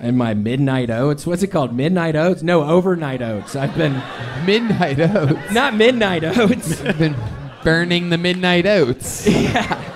in my midnight oats. What's it called? Midnight oats? No, overnight oats. I've been midnight oats. Not midnight oats. I've been burning the midnight oats. yeah.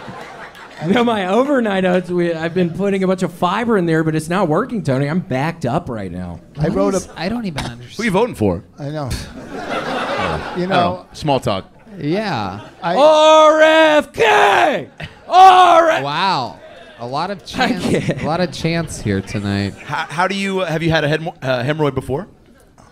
No, my overnight oats. We, I've been putting a bunch of fiber in there, but it's not working, Tony. I'm backed up right now. I wrote a. I don't even understand. Who you voting for? I know. Oh. You You know, small talk. Yeah. RFK. RFK. Wow. A lot of chance. A lot of chance here tonight. How, how do you have you had a head, uh, hemorrhoid before?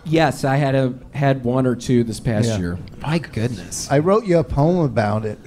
Yes, I had a had one or two this past Yeah. year. My goodness. I wrote you a poem about it.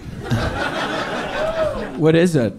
What is it?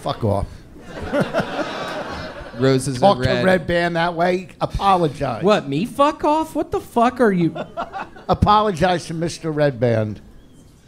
Fuck off. Roses Talk are to red. Red Band that way. Apologize. What, me fuck off? What the fuck are you? Apologize to Mr. Redban.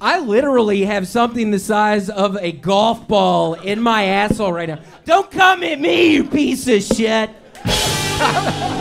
I literally have something the size of a golf ball in my asshole right now. Don't come at me, you piece of shit.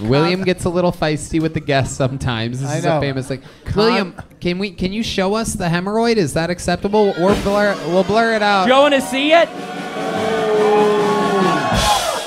William gets a little feisty with the guests sometimes. This I is know. a famous thing. William, can we can you show us the hemorrhoid? Is that acceptable? Or blur we'll blur it out. Do you want to see it?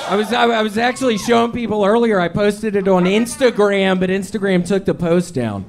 I was I, I was actually showing people earlier. I posted it on Instagram, but Instagram took the post down.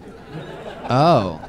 Oh.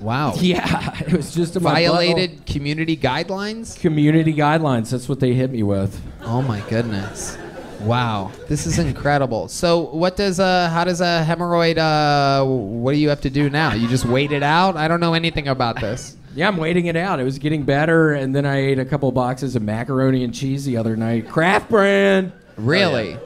Wow. Yeah, it was just a Violated community guidelines? community guidelines. That's what they hit me with. Oh my goodness. Wow. This is incredible. So what does uh how does a hemorrhoid uh what do you have to do now? You just wait it out? I don't know anything about this. Yeah, I'm waiting it out. It was getting better, and then I ate a couple boxes of macaroni and cheese the other night. Kraft brand. Really?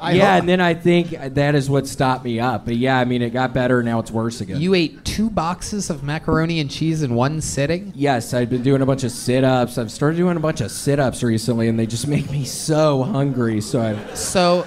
I yeah, hope- and then I think that is what stopped me up. But yeah, I mean, it got better. Now it's worse again. You ate two boxes of macaroni and cheese in one sitting? Yes, I've been doing a bunch of sit-ups. I've started doing a bunch of sit-ups recently, and they just make me so hungry. So I, So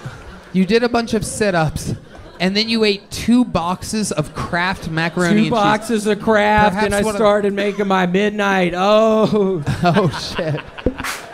you did a bunch of sit-ups and then you ate two boxes of Kraft macaroni two and cheese. Two boxes of Kraft, and I Perhaps started making my midnight. Oh, Oh shit.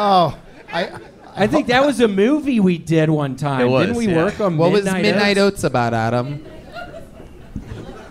Oh, I I think that was a movie we did one time. It was, Didn't we yeah. work on What was Midnight, Midnight Oats? Oats about, Adam?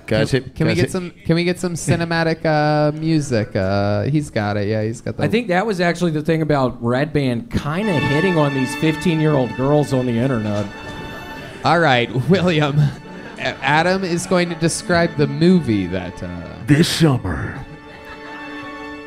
Guys, Can, can we get some? Can we get some cinematic uh, music? Uh, he's got it. Yeah, he's got that. I think that was actually the thing about Redban kind of hitting on these 15 year old girls on the internet. All right, William. Adam is going to describe the movie that. Uh, This summer,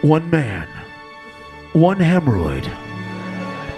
one man, one hemorrhoid,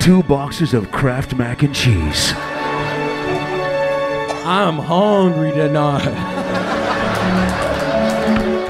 two boxes of Kraft mac and cheese. I'm hungry tonight.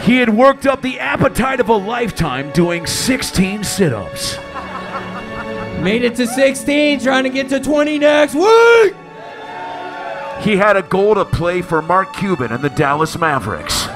He had worked up the appetite of a lifetime doing 16 sit ups. Made it to 16, trying to get to 20 next week. He had a goal to play for Mark Cuban and the Dallas Mavericks.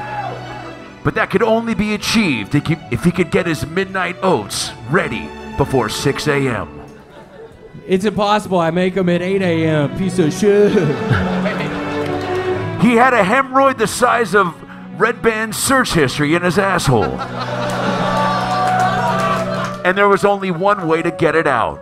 But that could only be achieved if he- could get his midnight oats ready before 6 a.m. It's impossible. I make them at 8 a.m. Piece of shit. He had a hemorrhoid the size of Redban's search history in his asshole. and there was only one way to get it out.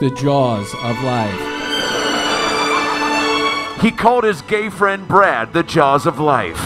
The jaws of life. He called his gay friend Brad the jaws of life.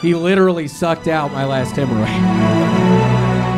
He literally sucked out my last hemorrhoid.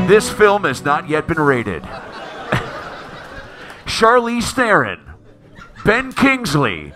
This film has not yet been rated. Charlize Theron, Ben Kingsley,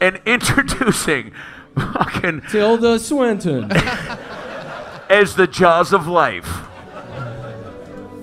and introducing fucking Tilda Swinton. as the Jaws of Life.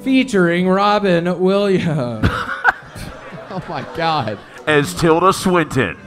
Featuring Robin Williams. oh my God. As Tilda Swinton.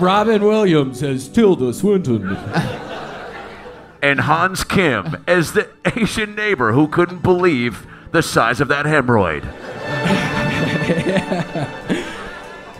Robin Williams as Tilda Swinton. And uh-huh. Hans Kim as the Asian neighbor who couldn't believe the size of that hemorrhoid.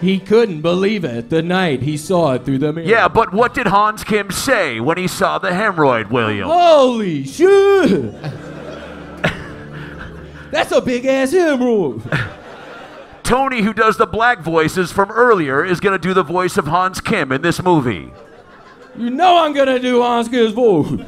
He couldn't believe it the night he saw it through the mirror. Yeah, but what did Hans Kim say when he saw the hemorrhoid, William? Holy shit! That's a big ass hemorrhoid. Tony, who does the black voices from earlier, is going to do the voice of Hans Kim in this movie. You know I'm gonna do Oscar's Kim's voice.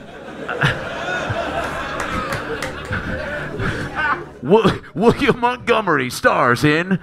Wi- William Montgomery stars in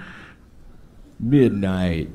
Midnight.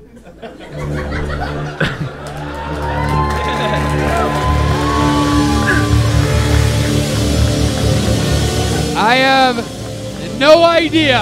I have no idea.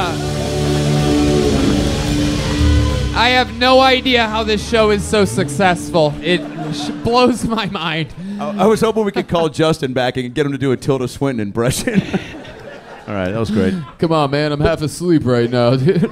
I have no idea how this show is so successful. It sh- blows my mind. I, I was hoping we could call Justin back and get him to do a Tilda Swinton impression. All right, that was great. Come on, man. I'm half asleep right now, dude.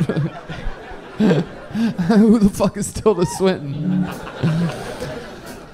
Who the fuck is Tilda Swinton?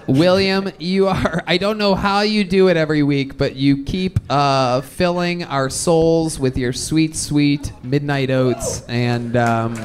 William, you are. I don't know how you do it every week, but you keep uh, filling our souls with your sweet, sweet midnight oats. And um,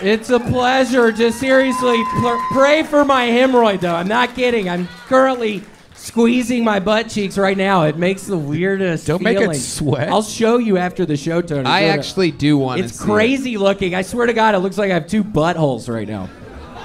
It's a pleasure. Just seriously, pl- pray for my hemorrhoid, though. I'm not kidding. I'm currently squeezing my butt cheeks right now. It makes the weirdest. Don't make it sweat. I'll show you after the show, Tony. I Go to- actually do want to It's see crazy looking. I swear to God, it looks like I have two buttholes right now.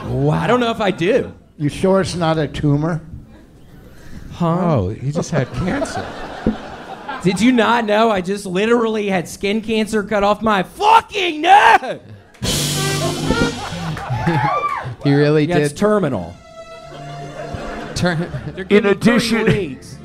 Wow. I don't know if I do. You sure it's not a tumor? Huh? Oh, he just had cancer. Did you not know I just literally had skin cancer cut off my fucking neck? He really Yeah, it's did. terminal. Turn. They're In addition- three weeks.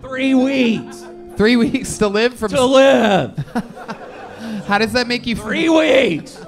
Three weeks Three weeks to live from. to live. How does that make you? Three weeks.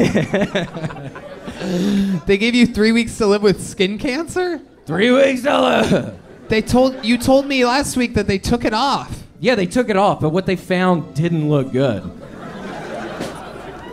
They gave you three weeks to live with skin cancer. Three weeks to live. They told you told me last week that they took it off. Yeah, they took it off, but what they found didn't look good.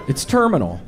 It's terminal.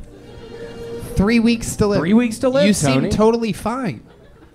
Three weeks to live. Three weeks to live. You Tony. seem totally fine.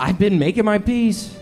I've been making my peace.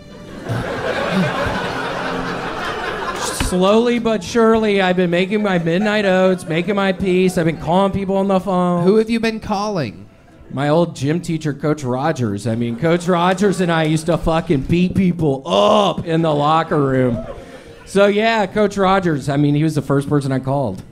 Slowly but surely, I've been making my midnight oats, making my peace. I've been calling people on the phone. Who have you been calling? My old gym teacher, Coach Rogers. I mean, Coach Rogers and I used to fucking beat people up in the locker room. So, yeah, Coach Rogers, I mean, he was the first person I called.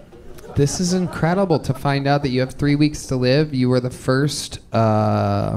This is incredible to find out that you have three weeks to live. You were the first. Uh,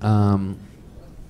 um,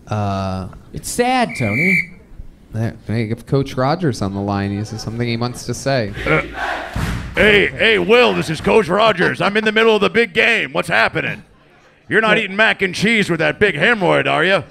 uh, It's sad, Tony. Hey, if Coach Rogers on the line, he has something he wants to say. Uh, hey, hey, Will, this is Coach Rogers. I'm in the middle of the big game. What's happening? You're not eating mac and cheese with that big hemorrhoid, are you?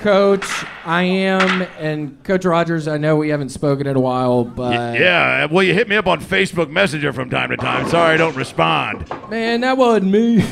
Coach, I am, and Coach Rogers, I know we haven't spoken in a while, but Yeah, well, you hit me up on Facebook Messenger from time to time. Sorry I don't respond. man, that wasn't me.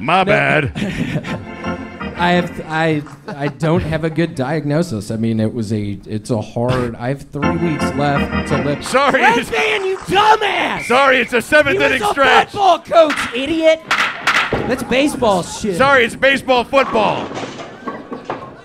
My bad. I have I I don't have a good diagnosis. I mean, it was a it's a hard. I have three weeks left to live. Sorry, Red it's- man, you dumbass! Sorry, it's a seventh He was inning a stretch. football coach, idiot. That's baseball shit. Sorry, it's baseball football.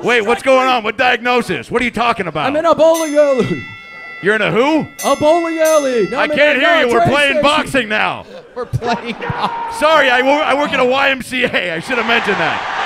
Wait, what's going on? What diagnosis? What are you talking about? I'm in a bowling alley. You're in a who? A bowling alley. I I'm can't hear you. We're playing station. boxing now. We're playing. Sorry, I, wo- I work at a YMCA. I should have mentioned that.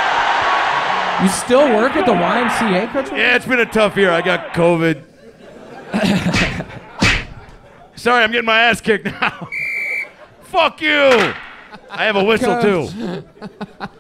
You still work at the YMCA, Coach? Yeah, it's been a tough year. I got COVID. Sorry, I'm getting my ass kicked now. Fuck you. I have a whistle Coach. too.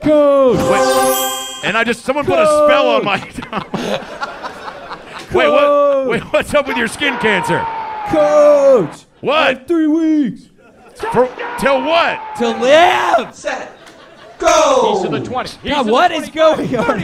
Coach. Wait, and I just someone put a spell on my. wait, what? Wait, what's up with your skin cancer? Coach. What? three weeks. For, till what? To live. Set. Go. He's to the 20. He's God, what the is going on?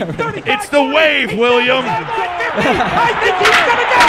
It's the wave, William. I think he's gonna go.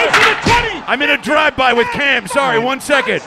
He's to the 20. I'm in a drive-by with Cam. Sorry, one second.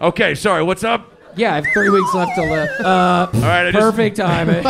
Okay, sorry. What's up? Yeah, I have three weeks left to live. Uh, All right, I just- perfect timing.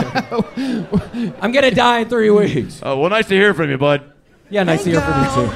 I'm gonna die in three weeks. Oh, well, nice to hear from you, bud. Yeah, nice to hear from you too.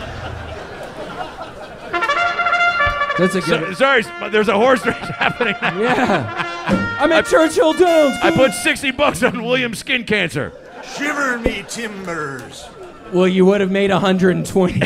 That's a So- good. sorry, there's a horse race happening now. Yeah. I'm at Churchill Downs. I put 60 bucks on William's skin cancer. Shiver me timbers. Well, you would have made 120.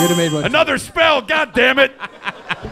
You'd have made what? Another spell, god damn it.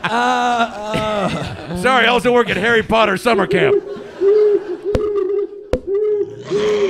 Uh, Sorry, I also work at Harry Potter summer camp.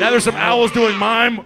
Now there's some owls doing mime.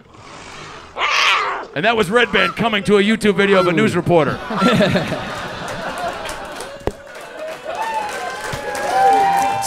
And that was Redban coming to a YouTube video of a news reporter.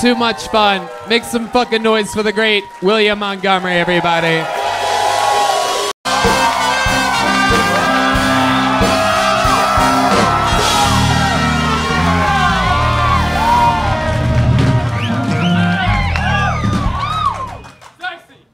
Too much fun. Make some fucking noise for the great William Montgomery, everybody.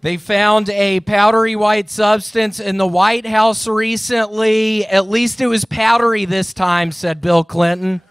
They found a powdery white substance in the White House recently. At least it was powdery this time, said Bill Clinton.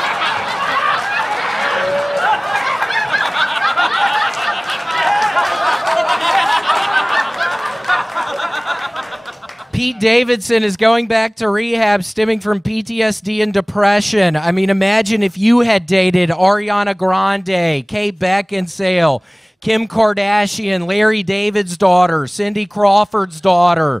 Pete Davidson is going back to rehab stemming from PTSD and depression. I mean, imagine if you had dated Ariana Grande, Kate Beckinsale, Kim Kardashian, Larry David's daughter, Cindy Crawford's daughter,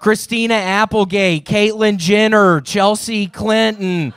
Christina Applegate, Caitlyn Jenner, Chelsea Clinton,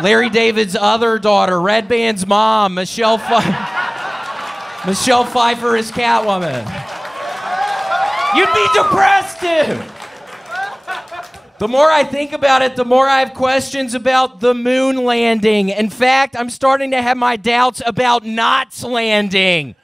Larry David's other daughter, Redban's mom, Michelle Pfeiffer. Michelle Pfeiffer is Catwoman. You'd be depressed too. The more I think about it, the more I have questions about the moon landing. In fact, I'm starting to have my doubts about Knots landing.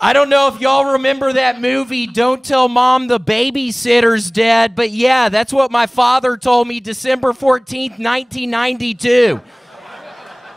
I don't know if y'all remember that movie, Don't Tell Mom the Babysitter's Dead, but yeah, that's what my father told me December 14th, 1992.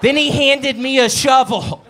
Then he handed me a shovel.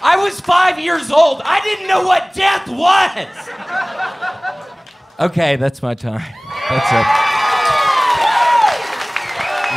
I was five years old. I didn't know what death was. Okay, that's my time. That's it.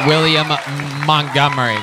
William Montgomery.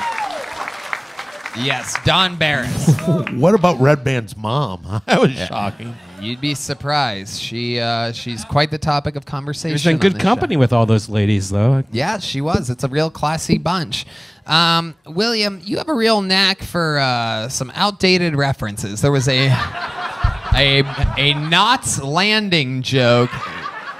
Yes, Don Barris. what about Redban's mom? That was shocking. You'd be surprised. She uh, she's quite the topic of conversation. He was in good company show. with all those ladies, though. Yeah, she was. It's a real classy bunch. Um, William, you have a real knack for uh, some outdated references. There was a a a Knots landing joke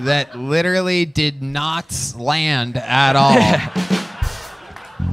that literally did not land at all.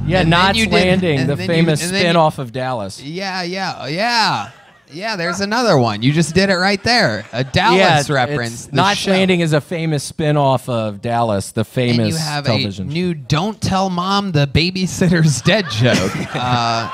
Yeah, And Knots did- Landing, and the then you- famous and you- spin-off of Dallas. Yeah, yeah, yeah. Yeah, there's another one. You just did it right there. A Dallas yeah, reference. the show. Landing is a famous spin-off of Dallas, the famous and you have television. a new "Don't Tell Mom the Babysitter's Dead" joke. uh,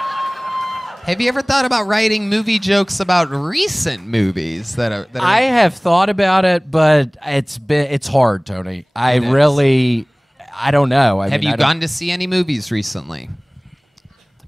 have you ever thought about writing movie jokes about recent movies that are? That are I have thought about it, but it's been it's hard, Tony. I It is. really, I don't know. I have mean, you I gone to see any movies recently?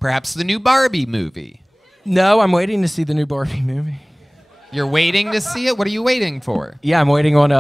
Perhaps the new Barbie movie. No, I'm waiting to see the new Barbie movie. You're waiting to see it. What are you waiting for? Yeah, I'm waiting on a.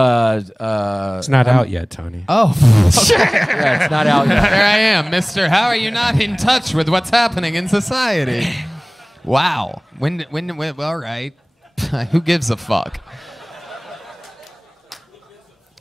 Uh, It's not I'm- out yet, Tony. Oh, yeah, it's not out yet. There I am, Mister. How are you not in touch with what's happening in society? Wow. When? When? when all right. Who gives a fuck?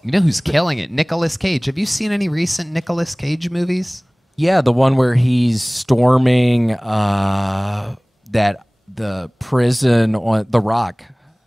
You know who's killing it? Nicolas Cage. Have you seen any recent Nicolas Cage movies? Yeah, the one where he's storming uh, that the prison on the Rock.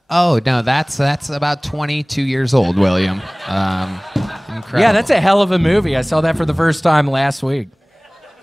Oh no, that's that's about 22 years old, William. Um, incredible. Yeah, that's a hell of a movie. I saw that for the first time last week.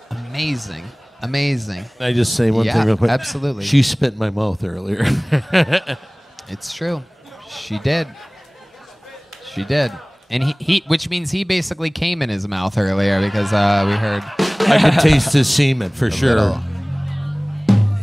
amazing, amazing. Can I just say one Yeah, thing real quick? absolutely. She spit in my mouth earlier. It's true. She did. She did. And he, he which means he basically came in his mouth earlier because uh, we heard I could taste his semen for sure.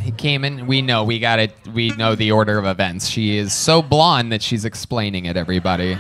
He came in. We know. We got it. We know the order of events. She is so blonde that she's explaining it. Everybody.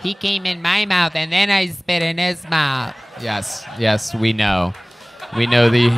He came in my mouth and then I spit in his mouth. Yes. Yes. We know. We know the.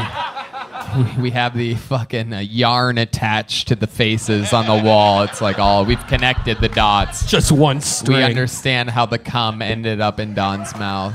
We- We have the fucking uh, yarn attached to the faces on the wall. It's like all we've connected the dots. Just one We understand how the cum ended up in Don's mouth.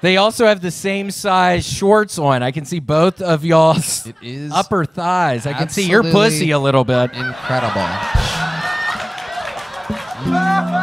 They also have the same size shorts on. I can see both of y'all's It is upper thighs. I can see your pussy a little bit. Incredible.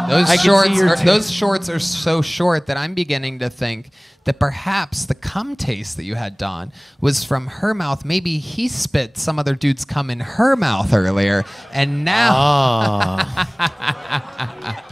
Those I shorts, are, tits. those shorts are so short that I'm beginning to think that perhaps the cum taste that you had, Don, was from her mouth. Maybe he spit some other dude's cum in her mouth earlier, and now.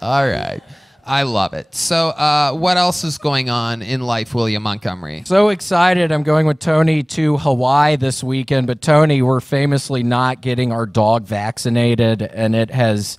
All right. I love it. So, uh, what else is going on in life, William Montgomery? So excited. I'm going with Tony to Hawaii this weekend. But, Tony, we're famously not getting our dog vaccinated, and it has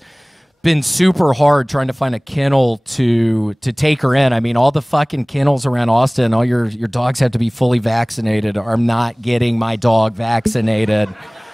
been super hard trying to find a kennel to to take her in. I mean, all the fucking kennels around Austin, all your your dogs have to be fully vaccinated. Or I'm not getting my dog vaccinated.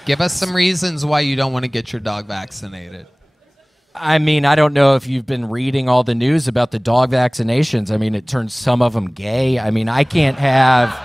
Give us some reasons why you don't want to get your dog vaccinated. I mean, I don't know if you've been reading all the news about the dog vaccinations. I mean, it turns some of them gay. I mean, I can't have.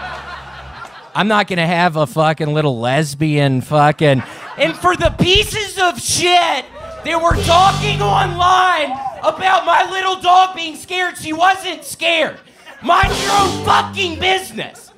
I'm not gonna have a fucking little lesbian fucking. And for the pieces of shit that were talking online about my little dog being scared, she wasn't scared. Mind your own fucking business.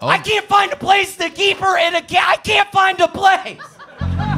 Oh. I can't find a place to keep her in a cat. I can't find a place.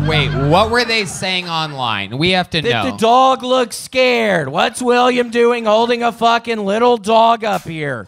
Wait, what were they saying online? We have to That know. the dog looks scared. What's William doing holding a fucking little dog up here?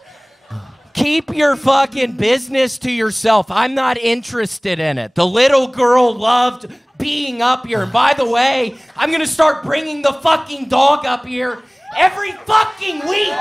Keep your fucking business to yourself. I'm not interested in it. The little girl loved being up here. And by the way, I'm to start bringing the fucking dog up here every fucking week.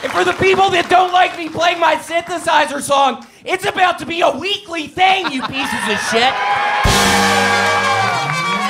And for the people that don't like me playing my synthesizer song, it's about to be a weekly thing, you pieces of shit.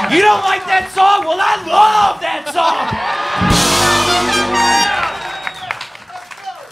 You don't like that song? Well, I love that song.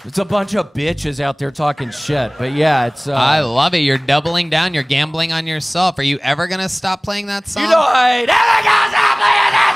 It's a bunch of bitches out there talking shit, but yeah, it's. Uh, I love it. You're doubling down. You're gambling on yourself. Are you ever gonna stop playing that song? You know, I never gonna stop playing that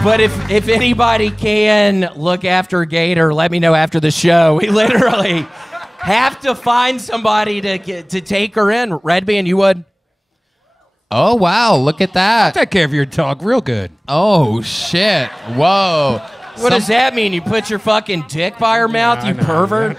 song. But if if anybody can look after Gator, let me know after the show. We literally have to find somebody to get, to take her in. Redban, you would. Oh wow! Look at that. I Take care of your dog real good. Oh shit! Whoa! What does that mean? You put your fucking dick by her mouth, you pervert?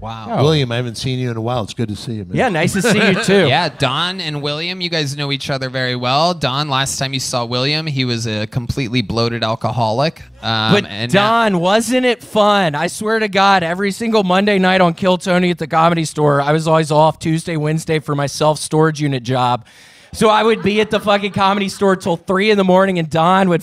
Wow. William, I haven't seen you in a while. It's good to see you, man. Yeah, nice to see you too. Yeah, Don and William, you guys know each other very well. Don, last time you saw William, he was a completely bloated alcoholic. Um, But and now- Don, wasn't it fun? I swear to God, every single Monday night on Kill Tony at the comedy store, I was always off Tuesday, Wednesday for my self storage unit job. So I would be at the fucking comedy store till three in the morning, and Don would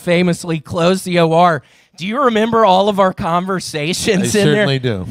famously close the OR, Do you remember all of our conversations I in there? certainly do.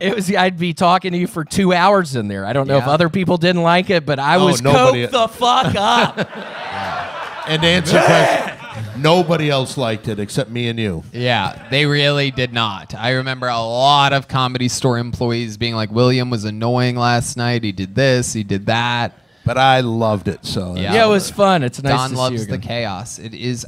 It was I'd be talking to you for two hours in there. I don't know if other people didn't like it, but I Oh, was nobody- coked the fuck up. And to answer your question, nobody else liked it except me and you. Yeah, they really did not. I remember a lot of comedy store employees being like, William was annoying last night. He did this, he did that. But I loved it. So Yeah, it was fun. It's nice Don to see loves you the chaos. It is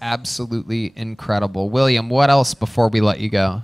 absolutely incredible. William, what else before we let you go?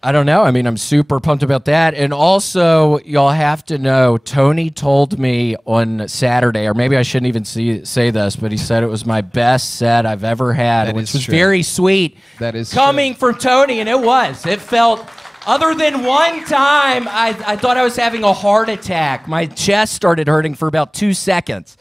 I don't know. I mean, I'm super pumped about that. And also, y'all have to know, Tony told me on Saturday, or maybe I shouldn't even see, say this, but he said it was my best set I've ever had, That which is was true. very sweet. That is coming from Tony, and it was. It felt. Other than one time, I, I thought I was having a heart attack. My chest started hurting for about two seconds.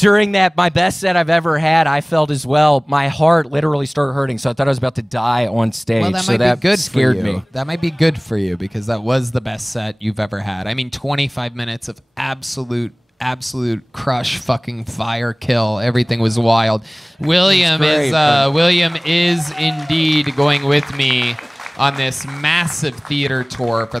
During that, my best set I've ever had, I felt as well. My heart literally started hurting, so I thought I was about to die on stage. Well, that so might that be good scared for you. me. That might be good for you because that was the best set you've ever had. I mean, 25 minutes of absolute, absolute crush, fucking fire, kill. Everything was wild. William That's is uh, William is indeed going with me on this massive theater tour for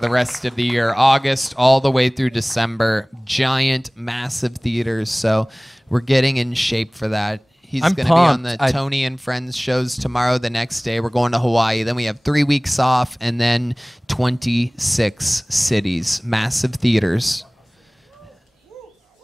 the rest of the year, August all the way through December. Giant, massive theaters. So we're getting in shape for that. He's going to be on the I- Tony and Friends shows tomorrow. The next day, we're going to Hawaii. Then we have three weeks off, and then 26 cities, massive theaters.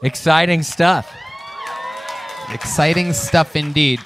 Exciting stuff. Exciting stuff indeed.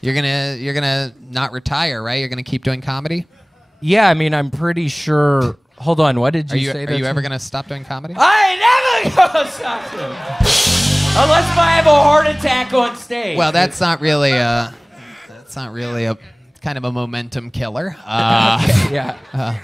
You're gonna you're gonna not retire, right? You're gonna keep doing comedy. Yeah, I mean, I'm pretty sure. Hold on, what did you, you say? are you ever gonna stop doing comedy? I ain't never gonna stop doing Unless if I have a heart attack on stage. Well, that's not really a that's not really a kind of a momentum killer. Uh, yeah. uh,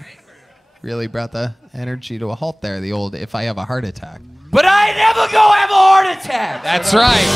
really brought the energy to a halt there. The old if I have a heart attack. But I never gonna have a heart attack. That's right.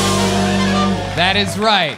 That is right.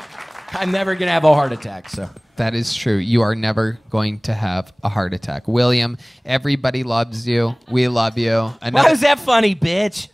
I'm never gonna have a heart attack. So That is true. You are never going to have a heart attack. William, everybody loves you. We love you. why is that funny, bitch?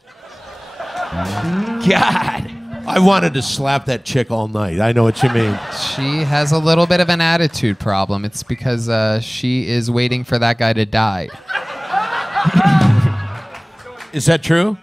God. I wanted to slap that chick all night. I know what you mean. She has a little bit of an attitude problem. It's because uh, she is waiting for that guy to die. Is that true?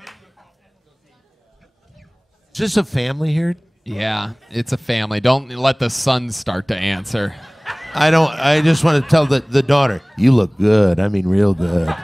Is this a family here? Yeah, it's a family. Don't let the son start to answer. I don't. I just want to tell the, the daughter, you look good. I mean, real good.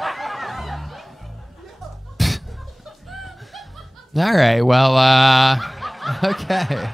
All right. Well, uh, okay.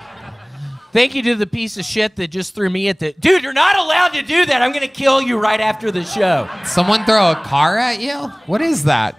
Thank you to the piece of shit that just threw me at the. Dude, you're not allowed to do that. I'm gonna kill you right after the show. Someone throw a car at you? What is that?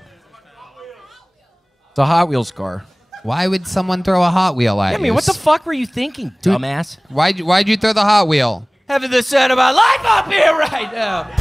It's a Hot Wheels car. Why would someone throw a Hot Wheel at I you? mean, what the fuck were you thinking, dumbass? Why'd you, why'd you throw the Hot Wheel? Having the set of my life up here right now.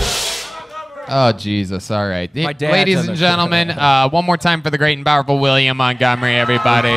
Oh Jesus! All right, My dad's ladies and gentlemen, uh, one more time for the great and powerful William Montgomery, everybody.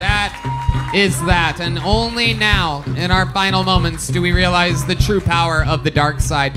That is that, and only now, in our final moments, do we realize the true power of the dark side.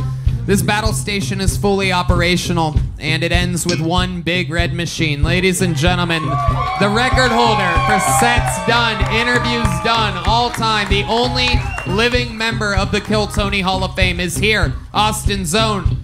This battle station is fully operational, and it ends with one big red machine. Ladies and gentlemen, the record holder for sets done, interviews done, all time, the only living member of the Kill Tony Hall of Fame is here, Austin Zone,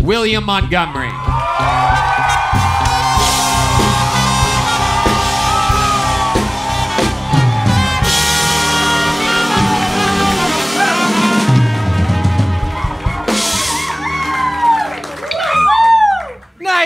William Montgomery.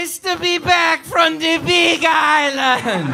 Nice to be back from the Big Island.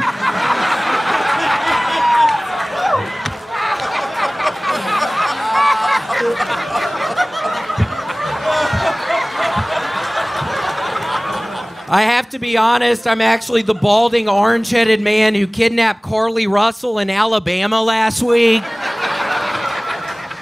I have to be honest, I'm actually the balding, orange headed man who kidnapped Carlee Russell in Alabama last week.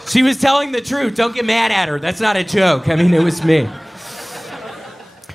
She was telling the truth. Don't get mad at her. That's not a joke. I mean, it was me.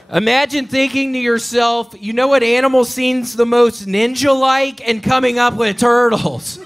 Imagine thinking to yourself, you know what animal seems the most ninja like? And coming up with turtles.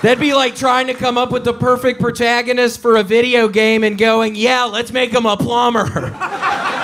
That'd be like trying to come up with the perfect protagonist for a video game and going, yeah, let's make him a plumber.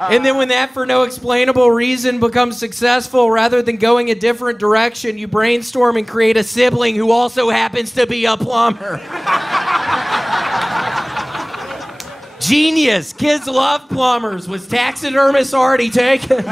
And then when that for no explainable reason becomes successful, rather than going a different direction, you brainstorm and create a sibling who also happens to be a plumber. Genius. Kids love plumbers. Was taxidermist already taken?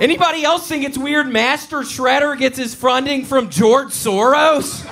Anybody else think it's weird Master Shredder gets his funding from George Soros?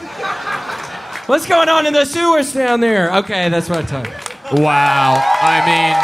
What's going on in the sewers down there? Okay, that's what I you. Wow. I mean,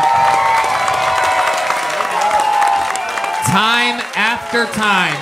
time after time,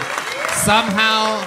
somehow,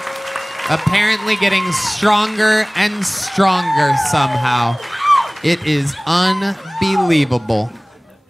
apparently getting stronger and stronger somehow. It is unbelievable.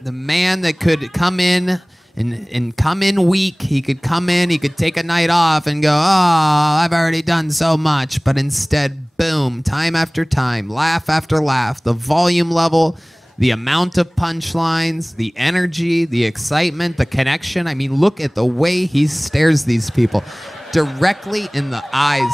The man that could come in and, and come in weak, he could come in, he could take a night off and go, Oh, I've already done so much. But instead, boom, time after time, laugh after laugh, the volume level, the amount of punchlines, the energy, the excitement, the connection. I mean, look at the way he stares these people directly in the eyes.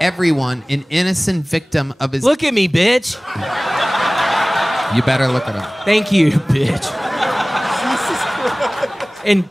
Everyone, an innocent victim of his. Look at me, bitch. You better look at him. Thank you, bitch. And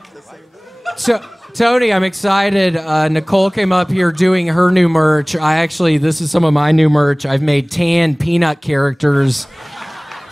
so, Tony, I'm excited. Uh, Nicole came up here doing her new merch. I actually, this is some of my new merch. I've made tan peanut characters.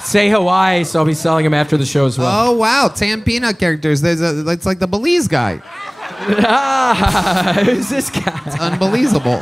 Say Hawaii, so I'll be selling them after the show as well. Oh wow, Tan Peanut characters. There's a it's like the Belize guy. ah, who's this guy? It's unbelievable.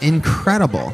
Incredible.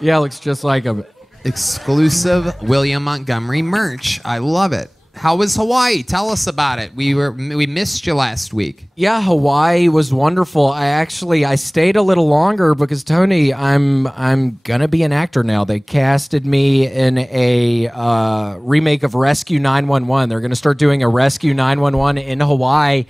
Yeah, looks just like him. Exclusive William Montgomery merch. I love it. How was Hawaii? Tell us about it. We were we missed you last week. Yeah, Hawaii was wonderful. I actually I stayed a little longer because Tony, I'm I'm gonna be an actor now. They casted me in a uh, remake of Rescue 911. They're gonna start doing a Rescue 911 in Hawaii.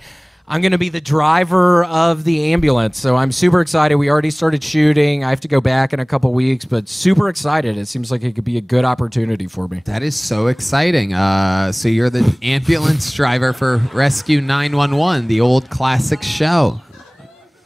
I'm gonna be the driver of the ambulance, so I'm super excited. We already started shooting. I have to go back in a couple weeks, but super excited. It seems like it could be a good opportunity for me. That is so exciting. Uh, so you're the ambulance driver for Rescue 911, the old classic show.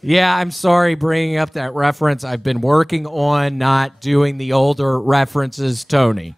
Yeah, I'm sorry bringing up that reference. I've been working on not doing the older references, Tony.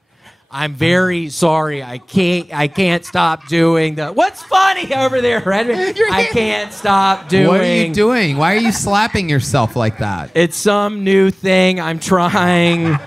I'm very sorry. I can't. I can't stop doing the. What's funny over there, Redban? I can't stop doing. What are you doing? Why are you slapping yourself like that? It's some new thing I'm trying.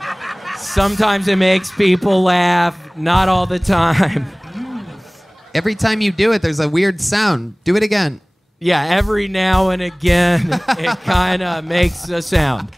Sometimes it makes people laugh. Not all the time. Every time you do it, there's a weird sound. Do it again. Yeah, every now and again it kind of makes a sound,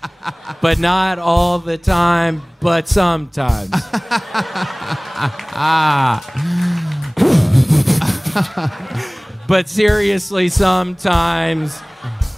but not all the time. But sometimes. but seriously, sometimes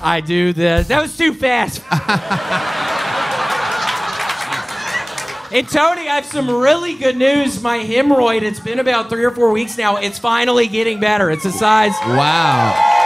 I do this. That was too fast. And Tony, I have some really good news. My hemorrhoid, it's been about three or four weeks now. It's finally getting better. It's the size. Wow.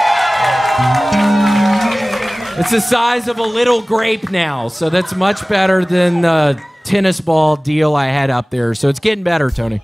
It's the size of a little grape now. So that's much better than the tennis ball deal I had up there. So it's getting better, Tony.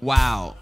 Wow.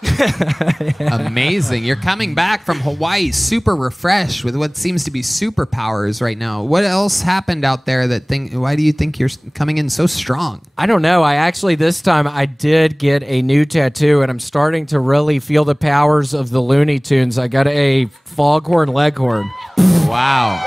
Amazing. You're coming back from Hawaii super refreshed with what seems to be superpowers right now. What else happened out there that think why do you think you're coming in so strong? I don't know. I actually this time I did get a new tattoo and I'm starting to really feel the powers of the Looney Tunes. I got a foghorn leghorn. Wow.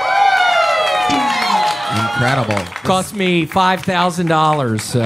Incredible. Cost me $5,000.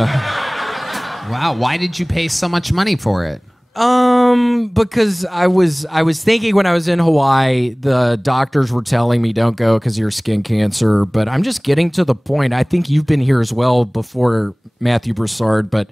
Wow, why did you pay so much money for it? Um, because I was I was thinking when I was in Hawaii, the doctors were telling me don't go because your skin cancer. But I'm just getting to the point. I think you've been here as well before, Matthew Broussard. But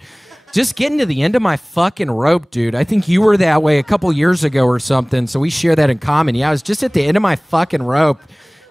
just getting to the end of my fucking rope, dude. I think you were that way a couple years ago or something. So we share that in common. Yeah, I was just at the end of my fucking rope.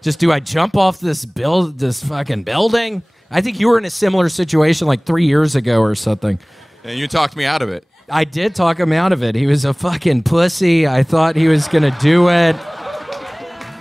Just do I jump off this build this fucking building? I think you were in a similar situation like three years ago or something. And you talked me out of it. I did talk him out of it. He was a fucking pussy. I thought he was gonna do it,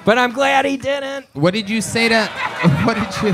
but I'm glad he didn't. What did you say to what did you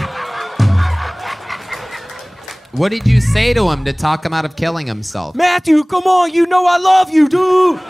What did you say to him to talk him out of killing himself? Matthew, come on, you know I love you, dude.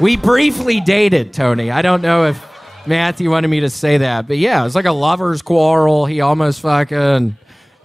We briefly dated, Tony. I don't know if Matthew wanted me to say that. But yeah, it was like a lover's quarrel. He almost fucking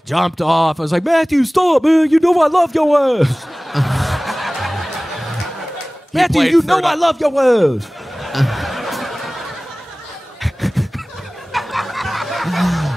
jumped off. I was like, Matthew, stop, man. You know I love your ass. Matthew, you know I love your ass.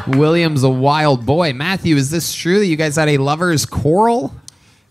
William's a wild boy. Matthew, is this true that you guys had a lover's quarrel?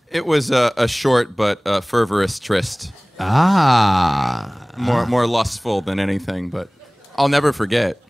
It was a, a short but uh, fervorous tryst. Ah. More more lustful than anything, but I'll never forget.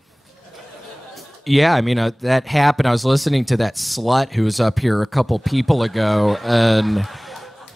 Yeah, I mean, uh, that happened. I was listening to that slut who was up here a couple people ago. And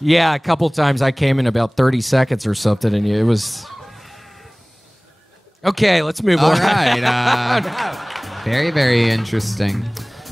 yeah, a couple times I came in about 30 seconds or something. And it was. Okay, let's move All on. right. Uh, very, very interesting.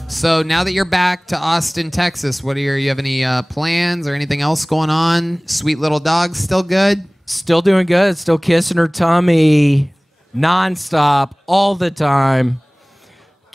So now that you're back to Austin, Texas, what are your, you have any uh, plans or anything else going on? Sweet little dog, still good? Still doing good. Still kissing her tummy nonstop, all the time.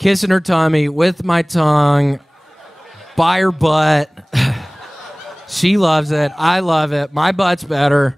Kissing her tummy with my tongue, by her butt. she loves it. I love it. My butt's better.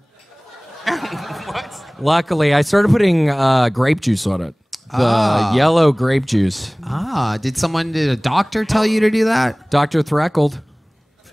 Luckily, I started putting uh, grape juice on it. The Ah. yellow grape juice. Ah, did someone, did a doctor tell you to do that? Dr. Threckled.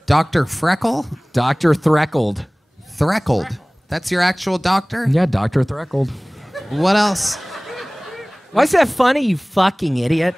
Dr. Freckle? Dr. Threckled. Threckled. That's your actual doctor? Yeah, Dr. Threckled. What else? Why is that funny, you fucking idiot?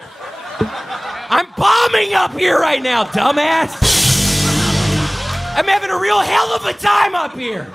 I'm bombing up here right now, dumbass! I'm having a real hell of a time up here!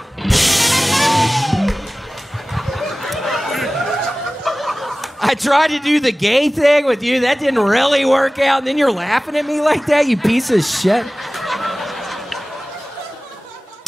I tried to do the gay thing with you. That didn't really work out. And then you're laughing at me like that, you piece of shit.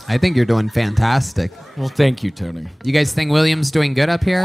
I think you're doing fantastic. Well, thank you, Tony. You guys think William's doing good up here?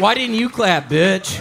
Why didn't you clap, bitch?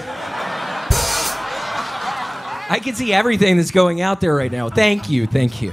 I can see everything that's going out there right now. Thank you, thank you.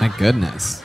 My goodness.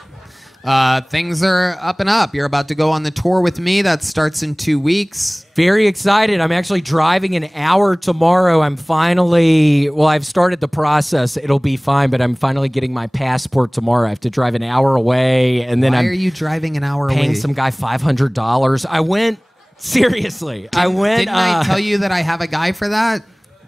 Uh, things are up and up. You're about to go on the tour with me. That starts in two weeks. Very excited. I'm actually driving an hour tomorrow. I'm finally, well, I've started the process. It'll be fine, but I'm finally getting my passport tomorrow. I have to drive an hour away, and then Why I'm are you driving an hour paying away? some guy $500. I went, seriously, I went. Didn't I uh, tell you that I have a guy for that?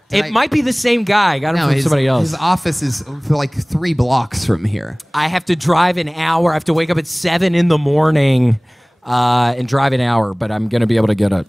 Did It I- might be the same guy. I got him No, from his, somebody else. his office is like three blocks from here. I have to drive an hour. I have to wake up at seven in the morning uh, and drive an hour, but I'm going to be able to get it.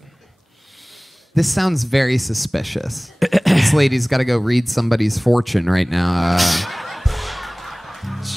This sounds very suspicious. this lady's got to go read somebody's fortune right now. Uh,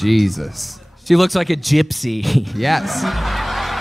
Jesus. She looks like a gypsy. Yes,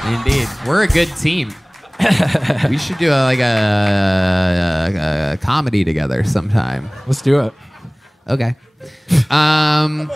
indeed. We're a good team. we should do a, like a, a, a comedy together sometime. Let's do it. Okay. Um,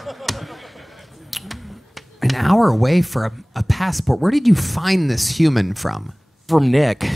an hour away for a, a passport. Where did you find this human from? From Nick.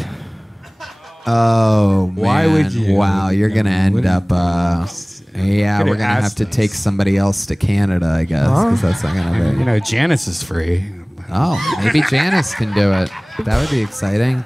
Oh, Why man. would you? Wow, you're gonna end up. Uh, yeah, Could've we're gonna have to take somebody else to Canada, I guess, because that's not gonna be. You know, Janice is free. Oh, maybe Janice can do it. That would be exciting.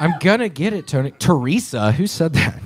I'm to get it, Tony. Teresa, who said that?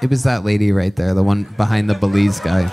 It was that lady right there, the one behind the Belize guy.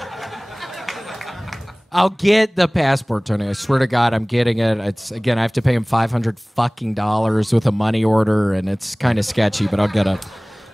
I'll get the passport, Tony. I swear to God, I'm getting it. It's again, I have to pay him 500 fucking dollars with a money order, and it's kind of sketchy, but I'll get it.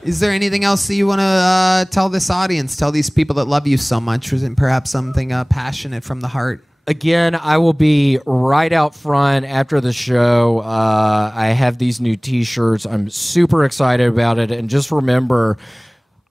Is there anything else that you want to uh, tell this audience, tell these people that love you so much? Was it perhaps something uh, passionate from the heart? Again, I will be right out front after the show. Uh, I have these new T-shirts. I'm super excited about it, and just remember,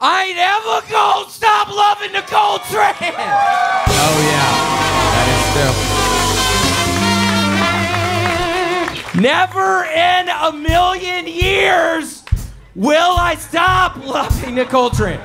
I ain't ever gonna stop loving Nicole Tran. Oh yeah, That is that Never in a million years will I stop loving Nicole Tran.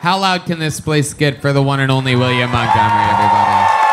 How loud can this place get for the one and only William Montgomery, everybody?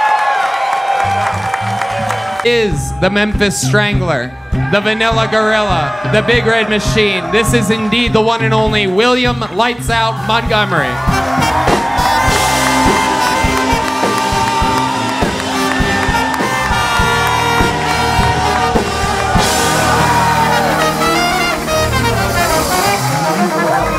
Is the Memphis Strangler, the Vanilla Gorilla, the Big Red Machine. This is indeed the one and only William Lights Out Montgomery.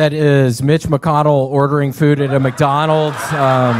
That is Mitch McConnell ordering food at a McDonald's. Um,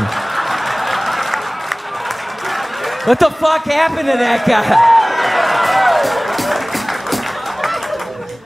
what the fuck happened to that guy?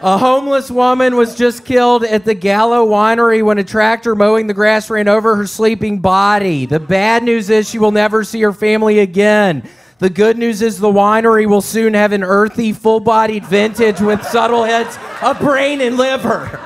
A homeless woman was just killed at the Gallo Winery when a tractor mowing the grass ran over her sleeping body. The bad news is she will never see her family again. The good news is the winery will soon have an earthy, full bodied vintage with subtle hits of brain and liver.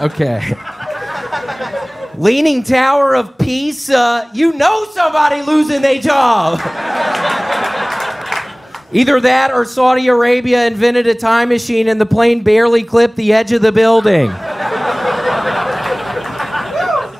Okay. Leaning Tower of Pisa, you know somebody losing their job. Either that or Saudi Arabia invented a time machine and the plane barely clipped the edge of the building.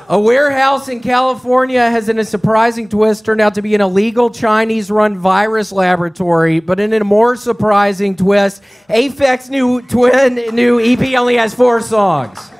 A warehouse in California has, in a surprising twist, turned out to be an illegal Chinese run virus laboratory. But in a more surprising twist, Aphex new twin new EP only has four songs.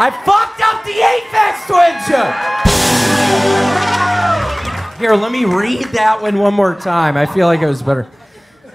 I fucked up the Aphex twin joke! Here, let me read that one one more time. I feel like it was better.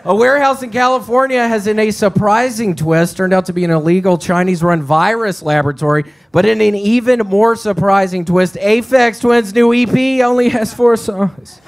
A warehouse in California has, in a surprising twist, turned out to be an illegal Chinese run virus laboratory. But in an even more surprising twist, Aphex Twins' new EP only has four songs.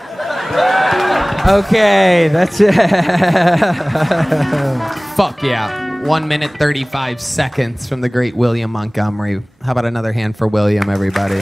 Okay, that's it. Fuck yeah. One minute, 35 seconds from the great William Montgomery. How about another hand for William, everybody?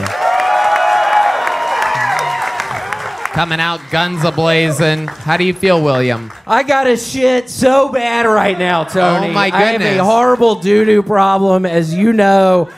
Coming out guns ablazing. How do you feel, William? I got a shit so bad right now, oh Tony. Oh, my goodness! I have a horrible doo doo problem. As you know,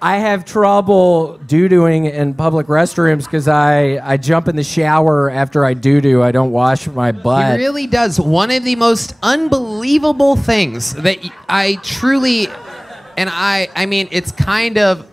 I have trouble doo dooing in public restrooms because I, I jump in the shower after I doo doo. I don't wash my butt. He really does. One of the most unbelievable things that I truly, and I, I mean, it's kind of,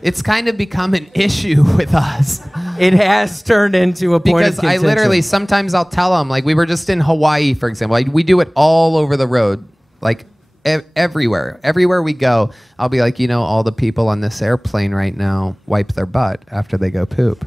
it's kind of become an issue with us. It has turned into a point because I literally sometimes I'll tell them like we were just in Hawaii, for example. Like, we do it all over the road, like e- everywhere. Everywhere we go, I'll be like, you know, all the people on this airplane right now wipe their butt after they go poop.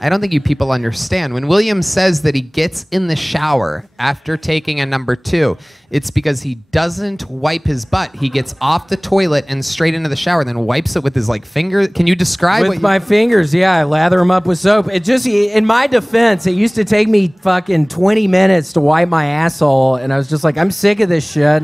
I don't think you people understand. When William says that he gets in the shower after taking a number two, it's because he doesn't wipe his butt. He gets off the toilet and straight into the shower, then wipes it with his like finger. Can you describe with what you- my fingers, yeah, I lather them up with soap. It just, in my defense, it used to take me fucking 20 minutes to wipe my asshole, and I was just like, I'm sick of this shit.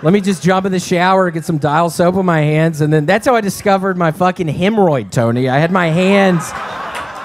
Let me just jump in the shower, get some dial soap on my hands, and then that's how I discovered my fucking hemorrhoid, Tony. I had my hands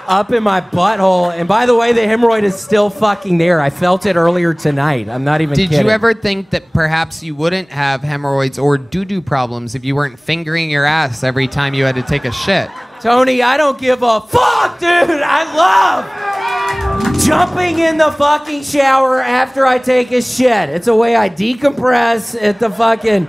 up in my butthole, and by the way, the hemorrhoid is still fucking there. I felt it earlier tonight. I'm not even Did kidding. you ever think that perhaps you wouldn't have hemorrhoids or doo doo problems if you weren't fingering your ass every time you had to take a shit? Tony, I don't give a fuck, dude. I love jumping in the fucking shower after I take a shit. It's a way I decompress at the fucking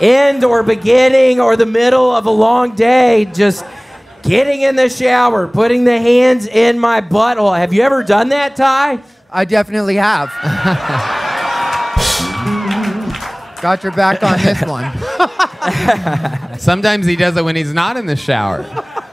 end or beginning or the middle of a long day. Just getting in the shower, putting the hands in my butthole. Have you ever done that, Ty? I definitely have. Got your back on this one. Sometimes he does it when he's not in the shower.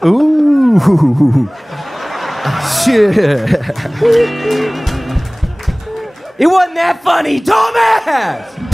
Ooh. Shit. it wasn't that funny, Thomas!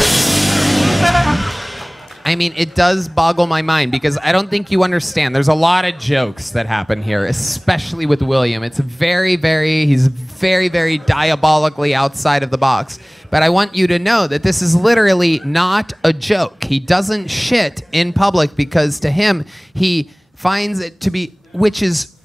I mean, it does boggle my mind because I don't think you understand. There's a lot of jokes that happen here, especially with William. It's very, very, he's very, very diabolically outside of the box. But I want you to know that this is literally not a joke. He doesn't shit in public because to him, he finds it to be, which is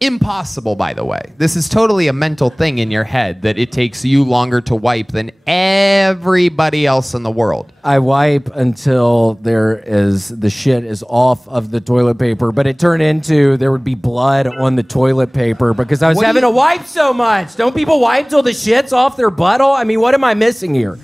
impossible, by the way. This is totally a mental thing in your head that it takes you longer to wipe than everybody else in the world. I wipe until there is the shit is off of the toilet paper, but it turned into there would be blood on the toilet paper because I was What do having you- to wipe so much. Don't people wipe till the shit's off their butthole? I mean, what am I missing here?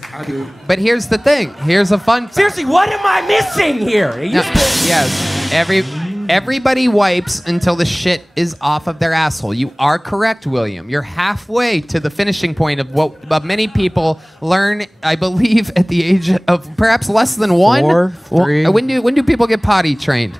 But here's the thing. Here's a fun. Seriously, what am I missing here? It No, used to- yes, every everybody wipes until the shit is off of their asshole. You are correct, William. You're halfway to the finishing point of what uh, many people learn. I believe at the age of perhaps less than one. Four, three. When do when do people get potty trained?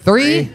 Three.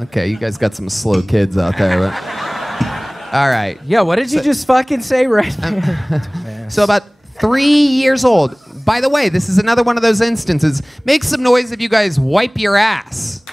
Okay, you guys got some slow kids out there. But... All right. Yeah, what did you just fucking say right there? So about three years old. By the way, this is another one of those instances. Make some noise if you guys wipe your ass.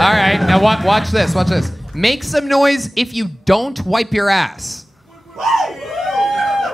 All right, now wa- watch this. Watch this. Make some noise if you don't wipe your ass.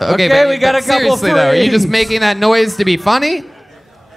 Okay, but- we got a couple Seriously though, are you just making that noise to be funny?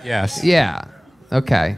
Yes. Yeah. Okay.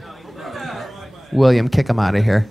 William, kick him out of here.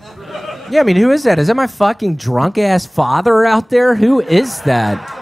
Yeah, I mean, who is that? Is that my fucking drunk ass father out there? Who is that?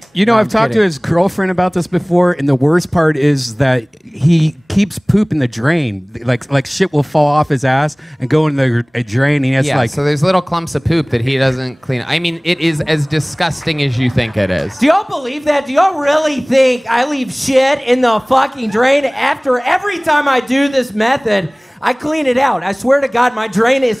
You know, No, I've I'm talked to his girlfriend about this before, and the worst part is that he keeps poop in the drain. Like, like shit will fall off his ass and go in the a drain, and he has yeah, like. so there's little clumps of poop that he doesn't clean. I mean, it is as disgusting as you think it is. Do y'all believe that? Do y'all really think I leave shit in the fucking drain after every time I do this method? I clean it out. I swear to God, my drain is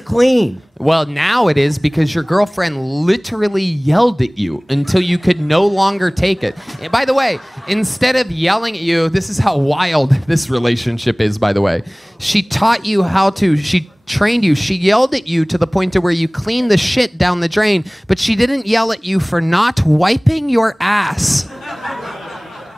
clean. Well, now it is because your girlfriend literally yelled at you until you could no longer take it. And by the way, instead of yelling at you, this is how wild this relationship is, by the way. She taught you how to, she trained you. She yelled at you to the point to where you clean the shit down the drain, but she didn't yell at you for not wiping your ass.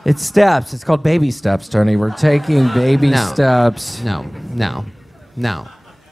It's steps. It's called baby steps, Tony. We're taking baby No. steps. No, no, no,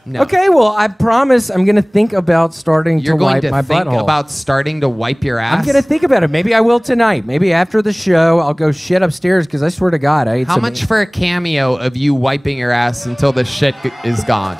no. Okay, well, I promise I'm going to think about starting You're to going wipe to my think butthole. about starting to wipe your ass? I'm going to think about it. Maybe I will tonight. Maybe after the show, I'll go shit upstairs because I swear to God, I ate How some- much for a cameo of you wiping your ass until the shit g- is gone?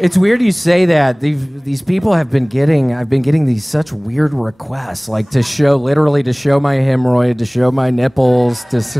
It's weird you say that. These these people have been getting. I've been getting these such weird requests, like to show literally to show my hemorrhoid, to show my nipples, to. s-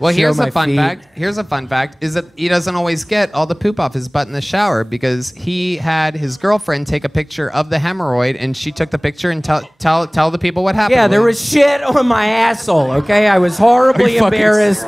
Well, here's a fun feet. fact. Here's a fun fact: is that he doesn't always get all the poop off his butt in the shower because he had his girlfriend take a picture of the hemorrhoid, and she took the picture and tell tell tell the people what happened. Yeah, there was shit on my asshole, okay? I was horribly embarrassed.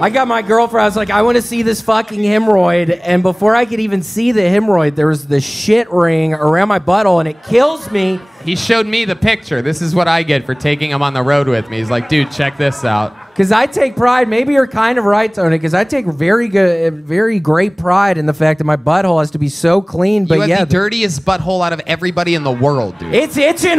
I got my girlfriend, I was like, I want to see this fucking hemorrhoid. And before I could even see the hemorrhoid, there was the shit ring around my butthole, and it kills me. He showed me the picture. This is what I get for taking him on the road with me. He's like, dude, check this out. Because I take pride. Maybe you're kind of right, Tony. Because I take very good, very great pride in the fact that my butthole has to be so clean. But you have yeah, the dirtiest butthole out of everybody in the world, dude. It's itching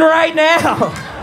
right now.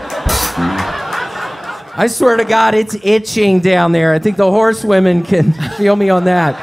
I swear to God, it's itching down there. I think the horsewomen can feel me on that.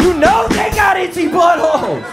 You know they got itchy buttholes.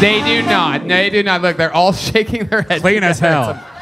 They do not. No, they do not. Look, they're all shaking their heads. Clean as hell.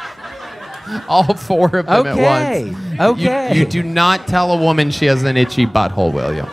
All four of them Okay, at once. You- okay. You, do not tell a woman she has an itchy butthole, William.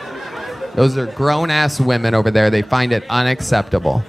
Those are grown ass women over there. They find it unacceptable.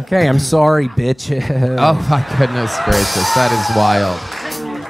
Okay, I'm sorry, bitch. Oh my goodness gracious, that is wild.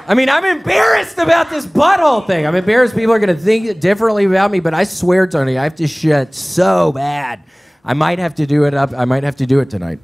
I mean, I'm embarrassed about this butthole thing. I'm embarrassed people are going to think differently about me, but I swear, Tony, I have to shit so bad. I might have to do it up. I might have to do it tonight.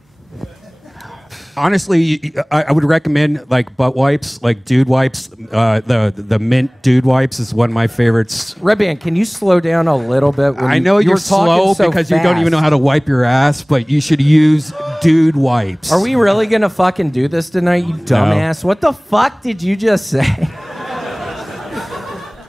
Honestly, I, I would recommend like butt wipes, like dude wipes. Uh, the the mint dude wipes is one of my favorites. Redban, can you slow down a little bit? When I know you you're were talking slow so because you don't even know how to wipe your ass, but you should use dude wipes. Are we really gonna fucking do this tonight, you dumbass? What the fuck did you just say?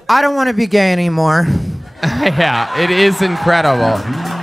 I don't want to be gay anymore. yeah, it is incredible.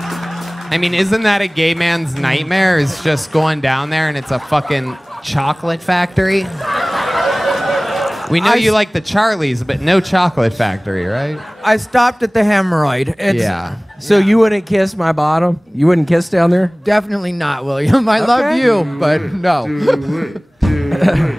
I mean, isn't that a gay man's nightmare? Is just going down there and it's a fucking chocolate factory? We know I you s- like the Charlies, but no chocolate factory, right? I stopped at the hemorrhoid. It's yeah. So you wouldn't kiss my bottom? You wouldn't kiss down there? Definitely not, William. I love you, but no.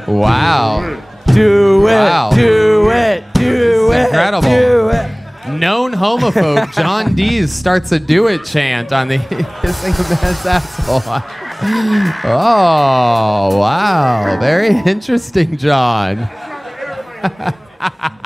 Wow. Do it. Wow. Do it. Do it. Incredible. Do it. Known homophobe John Dees starts a do it chant on the kissing a man's asshole. Oh, wow. Very interesting, John.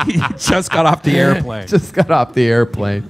he just got off the airplane. just got off the airplane.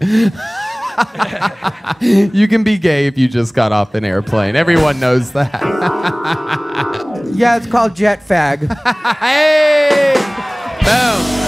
you can be gay if you just got off an airplane. Everyone knows that. yeah, it's called jet fag. hey! Boom.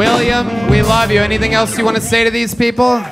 William, we love you. Anything else you want to say to these people?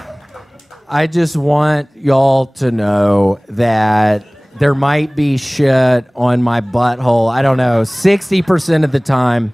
I just want y'all to know that there might be shit on my butthole. I don't know, 60% of the time,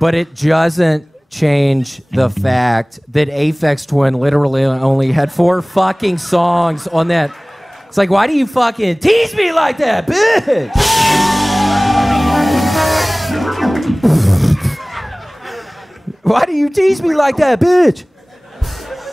but it doesn't change the fact that Aphex Twin literally only had four fucking songs on that. It's like, why do you fucking tease me like that, bitch? Why do you tease me like that, bitch?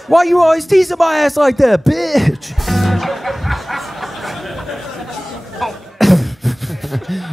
Why you always teasing my ass like that, bitch?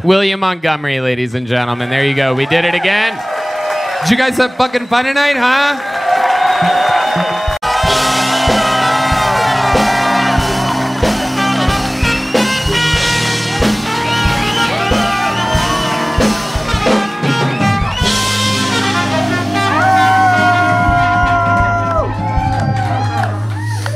William Montgomery, ladies and gentlemen. There you go. We did it again. Did you guys have fucking fun tonight, huh?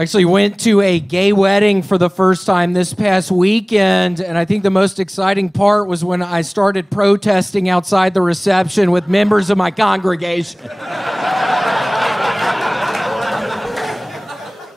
Actually, went to a gay wedding for the first time this past weekend, and I think the most exciting part was when I started protesting outside the reception with members of my congregation.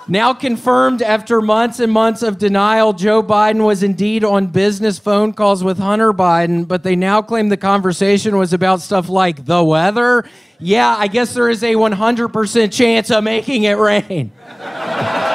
Now confirmed after months and months of denial, Joe Biden was indeed on business phone calls with Hunter Biden, but they now claim the conversation was about stuff like the weather. Yeah, I guess there is a 100% chance of making it rain.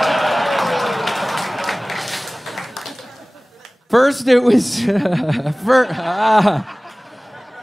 First, it was. fir- ah.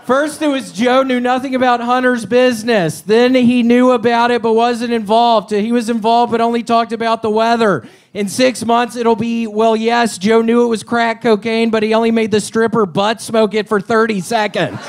First, it was Joe knew nothing about Hunter's business. Then he knew about it but wasn't involved. He was involved but only talked about the weather. In six months, it'll be, well, yes, Joe knew it was crack cocaine, but he only made the stripper butt smoke it for 30 seconds.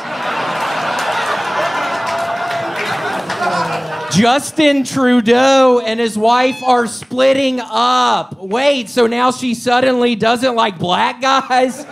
Justin Trudeau and his wife are splitting up. Wait, so now she suddenly doesn't like black guys?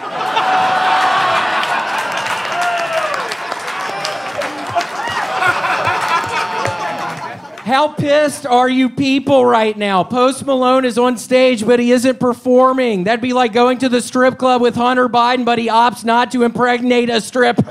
How pissed are you people right now? Post Malone is on stage, but he isn't performing. That'd be like going to the strip club with Hunter Biden, but he opts not to impregnate a stripper.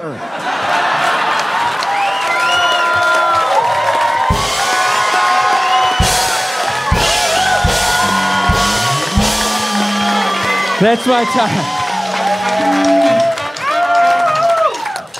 That's my time.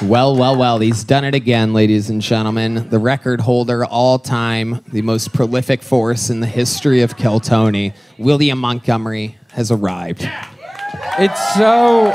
Well, well, well, he's done it again, ladies and gentlemen. The record holder all time, the most prolific force in the history of Kill Tony, William Montgomery, has arrived. It's so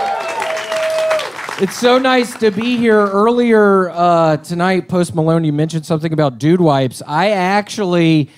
it's so nice to be here. Earlier uh, tonight, Post Malone, you mentioned something about dude wipes. I actually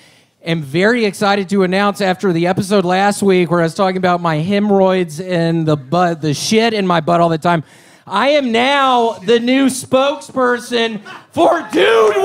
am very excited to announce after the episode last week where I was talking about my hemorrhoids and the butt, the shit in my butt all the time. I am now the new spokesperson for Dude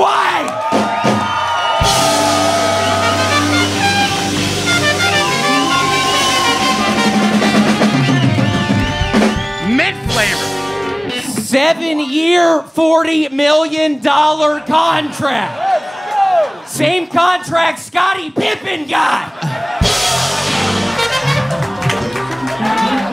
flavor. Seven year, $40 million contract. Same contract Scottie Pippen got.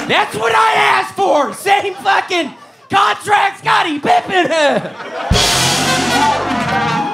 That's what I asked for. Same fucking contract Scottie Pippen.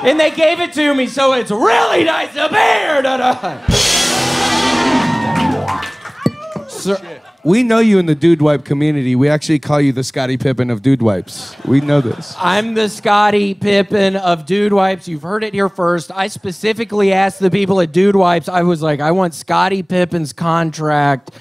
And they gave it to me, so it's really nice to be here tonight. Sir, we know you in the dude wipe community. We actually call you the Scottie Pippen of dude wipes. We know this. I'm the Scottie Pippen of Dude Wipes. You've heard it here first. I specifically asked the people at Dude Wipes, I was like, I want Scottie Pippen's contract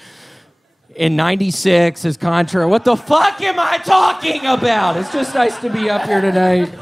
in 96, his contra. What the fuck am I talking about? It's just nice to be up here tonight.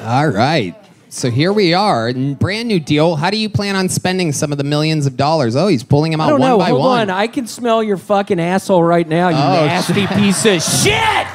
All right. So here we are, brand new deal. How do you plan on spending some of the millions of dollars? Oh, he's pulling them I out don't one know. by Hold one. on. I can smell your fucking asshole right now, you Oh, nasty shit. piece of shit.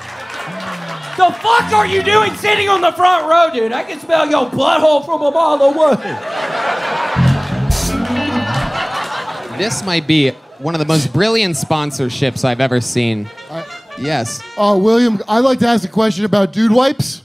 The fuck are you doing sitting on the front row, dude? I can smell your butthole from a mile away. This might be one of the most brilliant sponsorships I've ever seen. yes. Uh, William, I'd like to ask a question about dude wipes.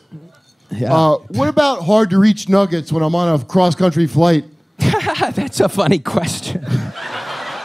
Yeah. Uh, what about hard to reach nuggets when I'm on a cross country flight? That's a funny question.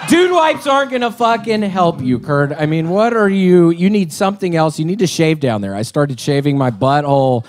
Dude wipes aren't gonna fucking help you, Kurt. I mean, what are you? You need something else. You need to shave down there. I started shaving my butthole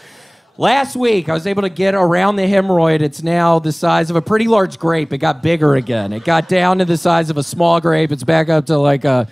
last week. I was able to get around the hemorrhoid. It's now the size of a pretty large grape. It got bigger again. It got down to the size of a small grape. It's back up to like a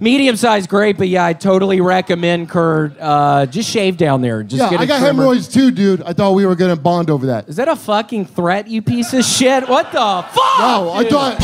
medium-sized grape. But yeah, I totally recommend Kurt. Uh, just shave down there. Just yeah, get I got trimmer. hemorrhoids too, dude. I thought we were gonna bond over that. Is that a fucking threat, you piece of shit? What the fuck? No, I thought.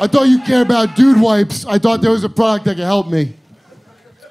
I thought you cared about dude wipes. I thought there was a product that could help me.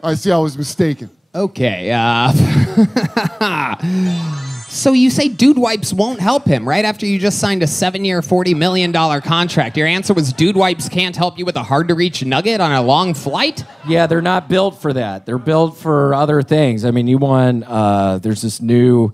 I see. I was mistaken. Okay. Uh, so you say Dude Wipes won't help him right after you just signed a seven-year, forty million dollar contract. Your answer was Dude Wipes can't help you with a hard-to-reach nugget on a long flight. Yeah, they're not built for that. They're built for other things. I mean, you want uh, there's this new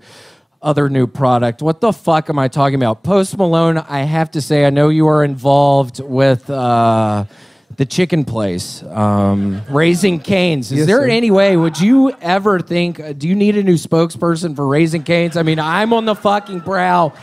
other new product. What the fuck am I talking about? Post Malone, I have to say, I know you are involved with uh, the chicken place, um, Raising Cane's. Is Yes, there sir. any way, would you ever think, uh, do you need a new spokesperson for Raising Cane's? I mean, I'm on the fucking prowl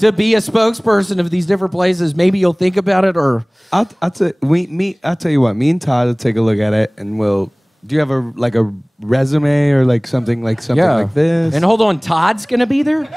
to be a spokesperson of these different places. Maybe you'll think about it or. I'll, I'll tell we me. I'll tell you what. Me and Todd will take a look at it, and we'll. Do you have a like a resume or like something like something Yeah. like this? And hold on, Todd's gonna be there?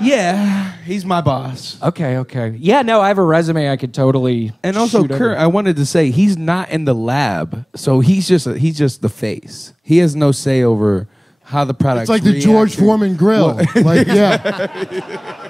Yeah, he's my boss. Okay, okay. Yeah, no, I have a resume I could totally. And also, shoot over. Kurt, I wanted to say he's not in the lab, so he's just a, he's just the face. He has no say over how the product. It's like the George Foreman grill. like, yeah.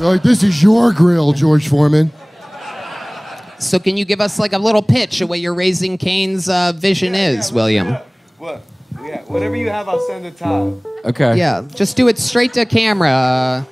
Like, this is your grill, George Foreman. So can you give us like a little pitch of what your Raising Cane's uh, vision is, William? What? Yeah, whatever you have, I'll send it to Todd. Okay. Yeah, just do it straight to camera.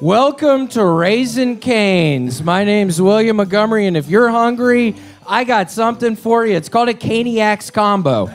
Welcome to Raising Cane's. My name's William Montgomery, and if you're hungry, I got something for you. It's called a Caniacs combo.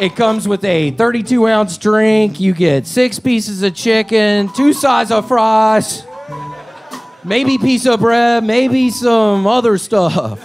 It comes with a 32 ounce drink. You get six pieces of chicken, two sides of fries, maybe piece of bread, maybe some other stuff.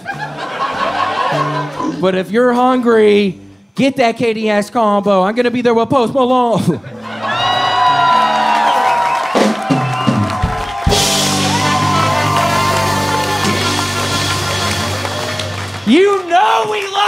But if you're hungry, get that Caniacs combo. I'm gonna be there with Post Malone.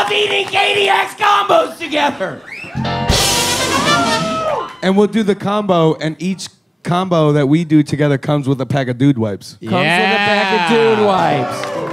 love eating Caniacs combos together. And we'll do the combo, and each combo that we do together comes with a pack of dude wipes. Comes with a pack of dude wipes.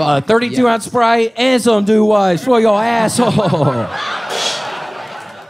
Uh, 32 ounce Sprite and some dude wipes for your asshole.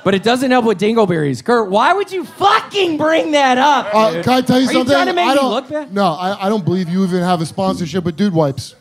but it doesn't help with dingleberries. Kurt, why would you fucking bring that up? Uh, can I tell you Are something? You trying to make I me don't, look bad? No, I, I don't believe you even have a sponsorship with Dude Wipes.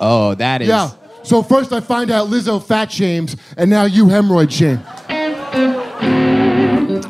Oh, that is. Yeah. So first I find out Lizzo fat shames, and now you hemorrhoid shame.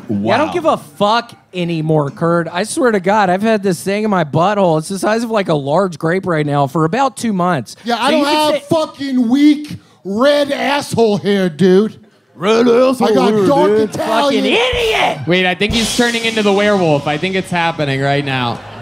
Yeah, I don't give a fuck anymore, Kurt. I swear to God, I've had this thing in my butthole. It's the size of like a large grape right now for about two months. Yeah, I So you don't have say- fucking weak red asshole hair, dude. Red asshole I got hair, dark dude. Italian. Fucking idiot! Wait, I think he's turning into the werewolf. I think it's happening right now.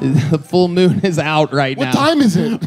The full moon is out right What now. What time is it?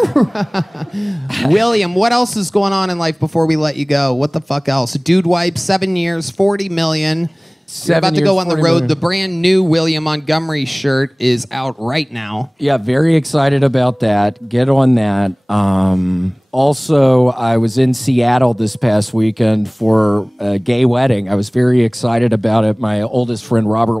William, what else is going on in life before we let you go? What the fuck else? Dude Wipe, seven years, 40 million. You're Seven about to go on the road. million. The brand new William Montgomery shirt is out right now. Yeah, very excited about that. Get on that. Um, also, I was in Seattle this past weekend for a gay wedding. I was very excited about it. My oldest friend, Robert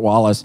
Wallace.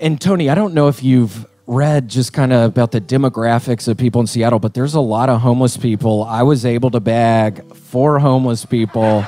And Tony, I don't know if you've read just kind of about the demographics of people in Seattle, but there's a lot of homeless people. I was able to bag four homeless people.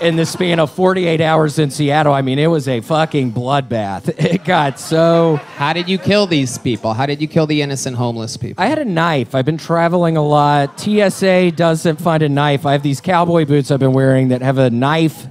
In the span of 48 hours in Seattle, I mean, it was a fucking bloodbath. It got so. How did you kill these people? How did you kill the innocent homeless people? I had a knife. I've been traveling a lot. TSA doesn't find a knife. I have these cowboy boots I've been wearing that have a knife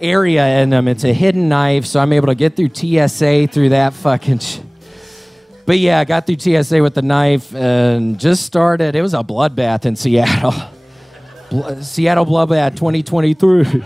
area in them. It's a hidden knife, so I'm able to get through TSA through that fucking. Sh- but yeah, I got through TSA with the knife and just started. It was a bloodbath in Seattle. Bl- Seattle Bloodbath 2023.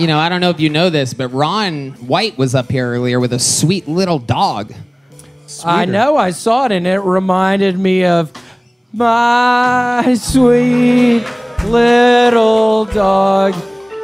You know, I don't know if you know this, but Ron White was up here earlier with a sweet little dog. I know, I saw it, and it reminded me of my sweet little dog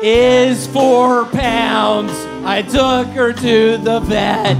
is four pounds. I took her to the vet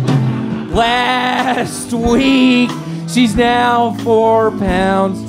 last week. She's now four pounds.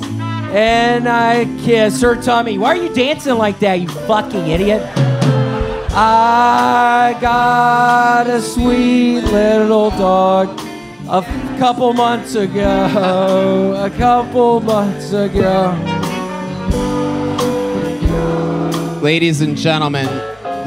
And I kiss her tummy. Why are you dancing like that, you fucking idiot? I got a sweet little dog a couple months ago. A couple months ago. Ladies and gentlemen,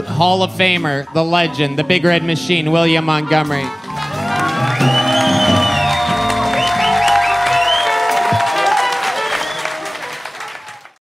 Hall of Famer, the legend, the Big Red Machine, William Montgomery.